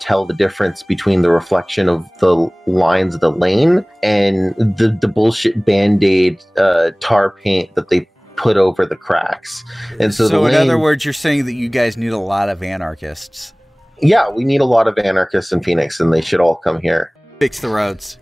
tell the difference between the reflection of the lines of the lane and the the bullshit band-aid uh, tar paint that they put over the cracks. And so, so in lane, other words you're saying that you guys need a lot of anarchists. Yeah we need a lot of anarchists in phoenix and they should all come here. Fix the roads.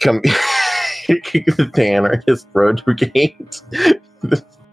Come the anarchist road brigade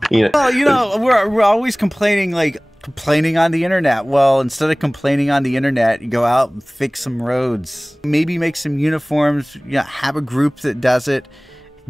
you know, well, you know, we're, we're always complaining like complaining on the internet. Well, instead of complaining on the internet, you go out and fix some roads. Maybe make some uniforms, you know, have a group that does it.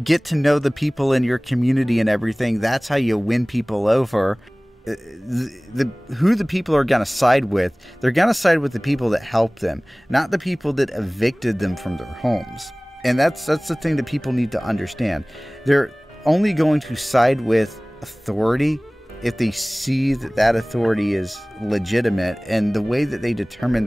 Get to know the people in your community and everything. That's how you win people over. Uh, the, the who the people are going to side with, they're going to side with the people that help them, not the people that evicted them from their homes. And that's that's the thing that people need to understand. They're only going to side with authority if they see that that authority is legitimate and the way that they determine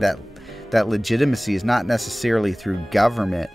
that that legitimacy is not necessarily through government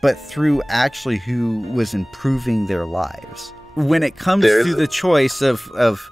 but through actually who was improving their lives. When it comes There's to the choice of of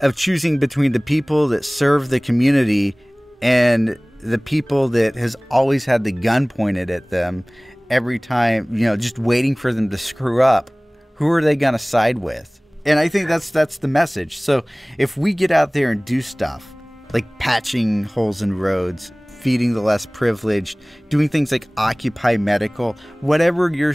of choosing between the people that serve the community and the people that has always had the gun pointed at them every time you know just waiting for them to screw up who are they going to side with and I think that's that's the message. So if we get out there and do stuff like patching holes in roads, feeding the less privileged, doing things like occupy medical, whatever your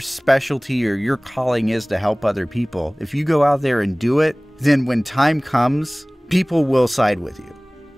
specialty or your calling is to help other people, if you go out there and do it, then when time comes, people will side with you.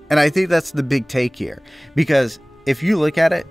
And I think that's the big take here. Because if you look at it,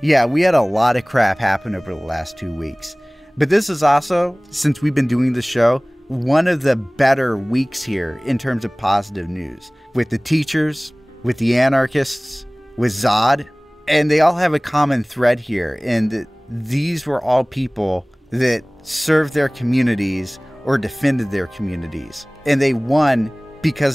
yeah, we had a lot of crap happen over the last two weeks. But this is also, since we've been doing the show, one of the better weeks here in terms of positive news with the teachers, with the anarchists, with ZAD, and they all have a common thread here. And these were all people that served their communities or defended their communities. And they won because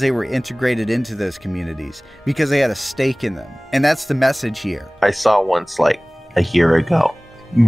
they were integrated into those communities, because they had a stake in them. And that's the message here. I saw once like a year ago,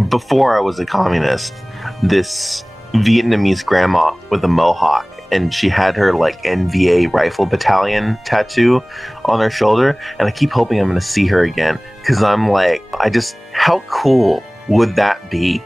before I was a communist, this Vietnamese grandma with a mohawk and she had her like NVA rifle battalion tattoo on her shoulder and I keep hoping I'm going to see her again cuz I'm like I just how cool would that be?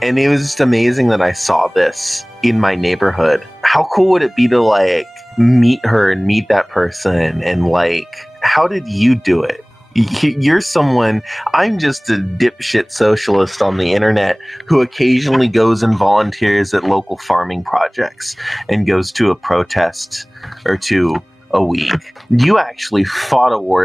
And it was just amazing that I saw this in my neighborhood. How cool would it be to like meet her and meet that person and like how did you do it? You're someone, I'm just a dipshit socialist on the internet who occasionally goes and volunteers at local farming projects and goes to a protest or two a week. You actually fought a war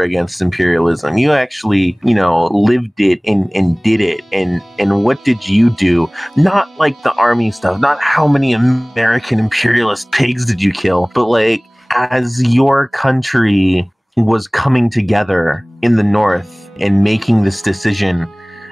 against imperialism. You actually, you know, lived it and, and did it. And and what did you do? Not like the army stuff, not how many American imperialist pigs did you kill, but like as your country was coming together in the north and making this decision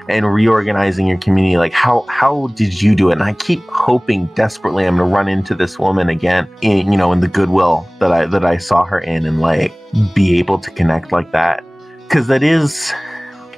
and reorganizing your community like how how did you do it? And i keep hoping desperately i'm going to run into this woman again in you know in the goodwill that i that i saw her in and like be able to connect like that. Because that is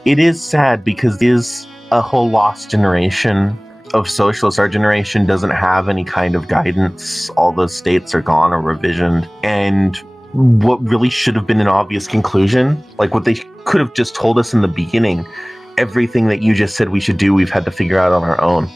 it is sad because it is a whole lost generation of socialists. Our generation doesn't have any kind of guidance. All those states are gone or revisioned. And what really should have been an obvious conclusion like what they could have just told us in the beginning everything that you just said we should do, we've had to figure out on our own.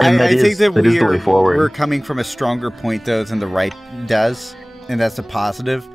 And I, I is, think that, that we are, we're coming from a stronger point though than the right does, and that's a positive.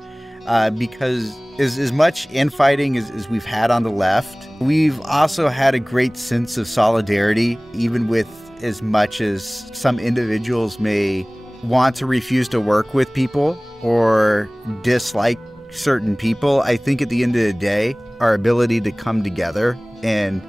Uh, because as, as much infighting as, as we've had on the left, we've also had a great sense of solidarity, even with as much as some individuals may want to refuse to work with people or dislike certain people. I think at the end of the day, our ability to come together and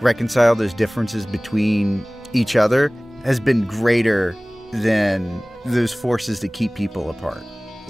reconcile those differences between each other has been greater than those forces that keep people apart.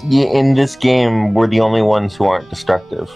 Yeah, in this game, we're the only ones who aren't destructive.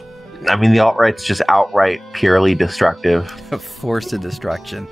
I mean, the alt right's just outright purely destructive. A force of destruction.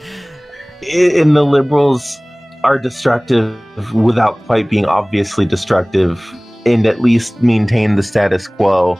And the liberals are destructive without quite being obviously destructive and at least maintain the status quo.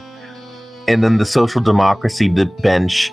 And then the social democracy the bench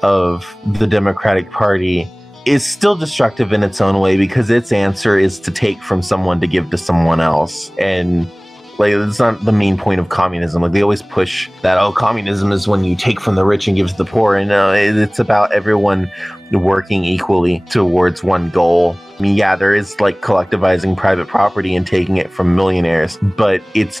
of the Democratic Party is still destructive in its own way because its answer is to take from someone to give to someone else. And like it's not the main point of communism. Like they always push that oh, communism is when you take from the rich and give to the poor. And uh, no, it's about everyone working equally towards one goal. Yeah, there is like collectivizing private property and taking it from millionaires, but it's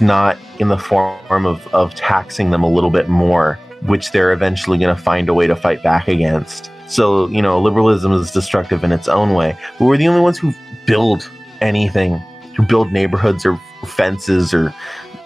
not in the form of, of taxing them a little bit more which they're eventually going to find a way to fight back against. So, you know, liberalism is destructive in its own way. But we're the only ones who build anything, who build neighborhoods or fences or,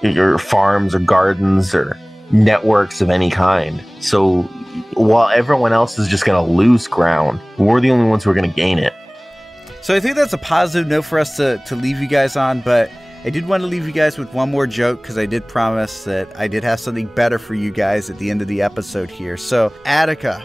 or farms or gardens or networks of any kind. So while everyone else is just going to lose ground, we're the only ones who are going to gain it. So I think that's a positive note for us to, to leave you guys on. But I did want to leave you guys with one more joke because I did promise that I did have something better for you guys at the end of the episode here. So, Attica,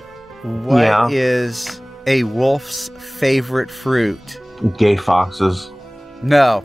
what yeah. is a wolf's favorite fruit? Gay foxes. No.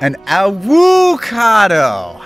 An avocado.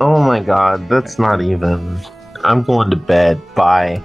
Oh my god, that's not even. I'm going to bed. Bye.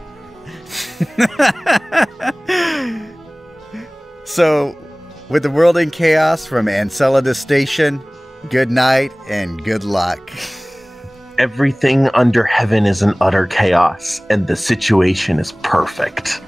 so, with the world in chaos from Enceladus Station, good night and good luck. Everything under heaven is in utter chaos, and the situation is perfect.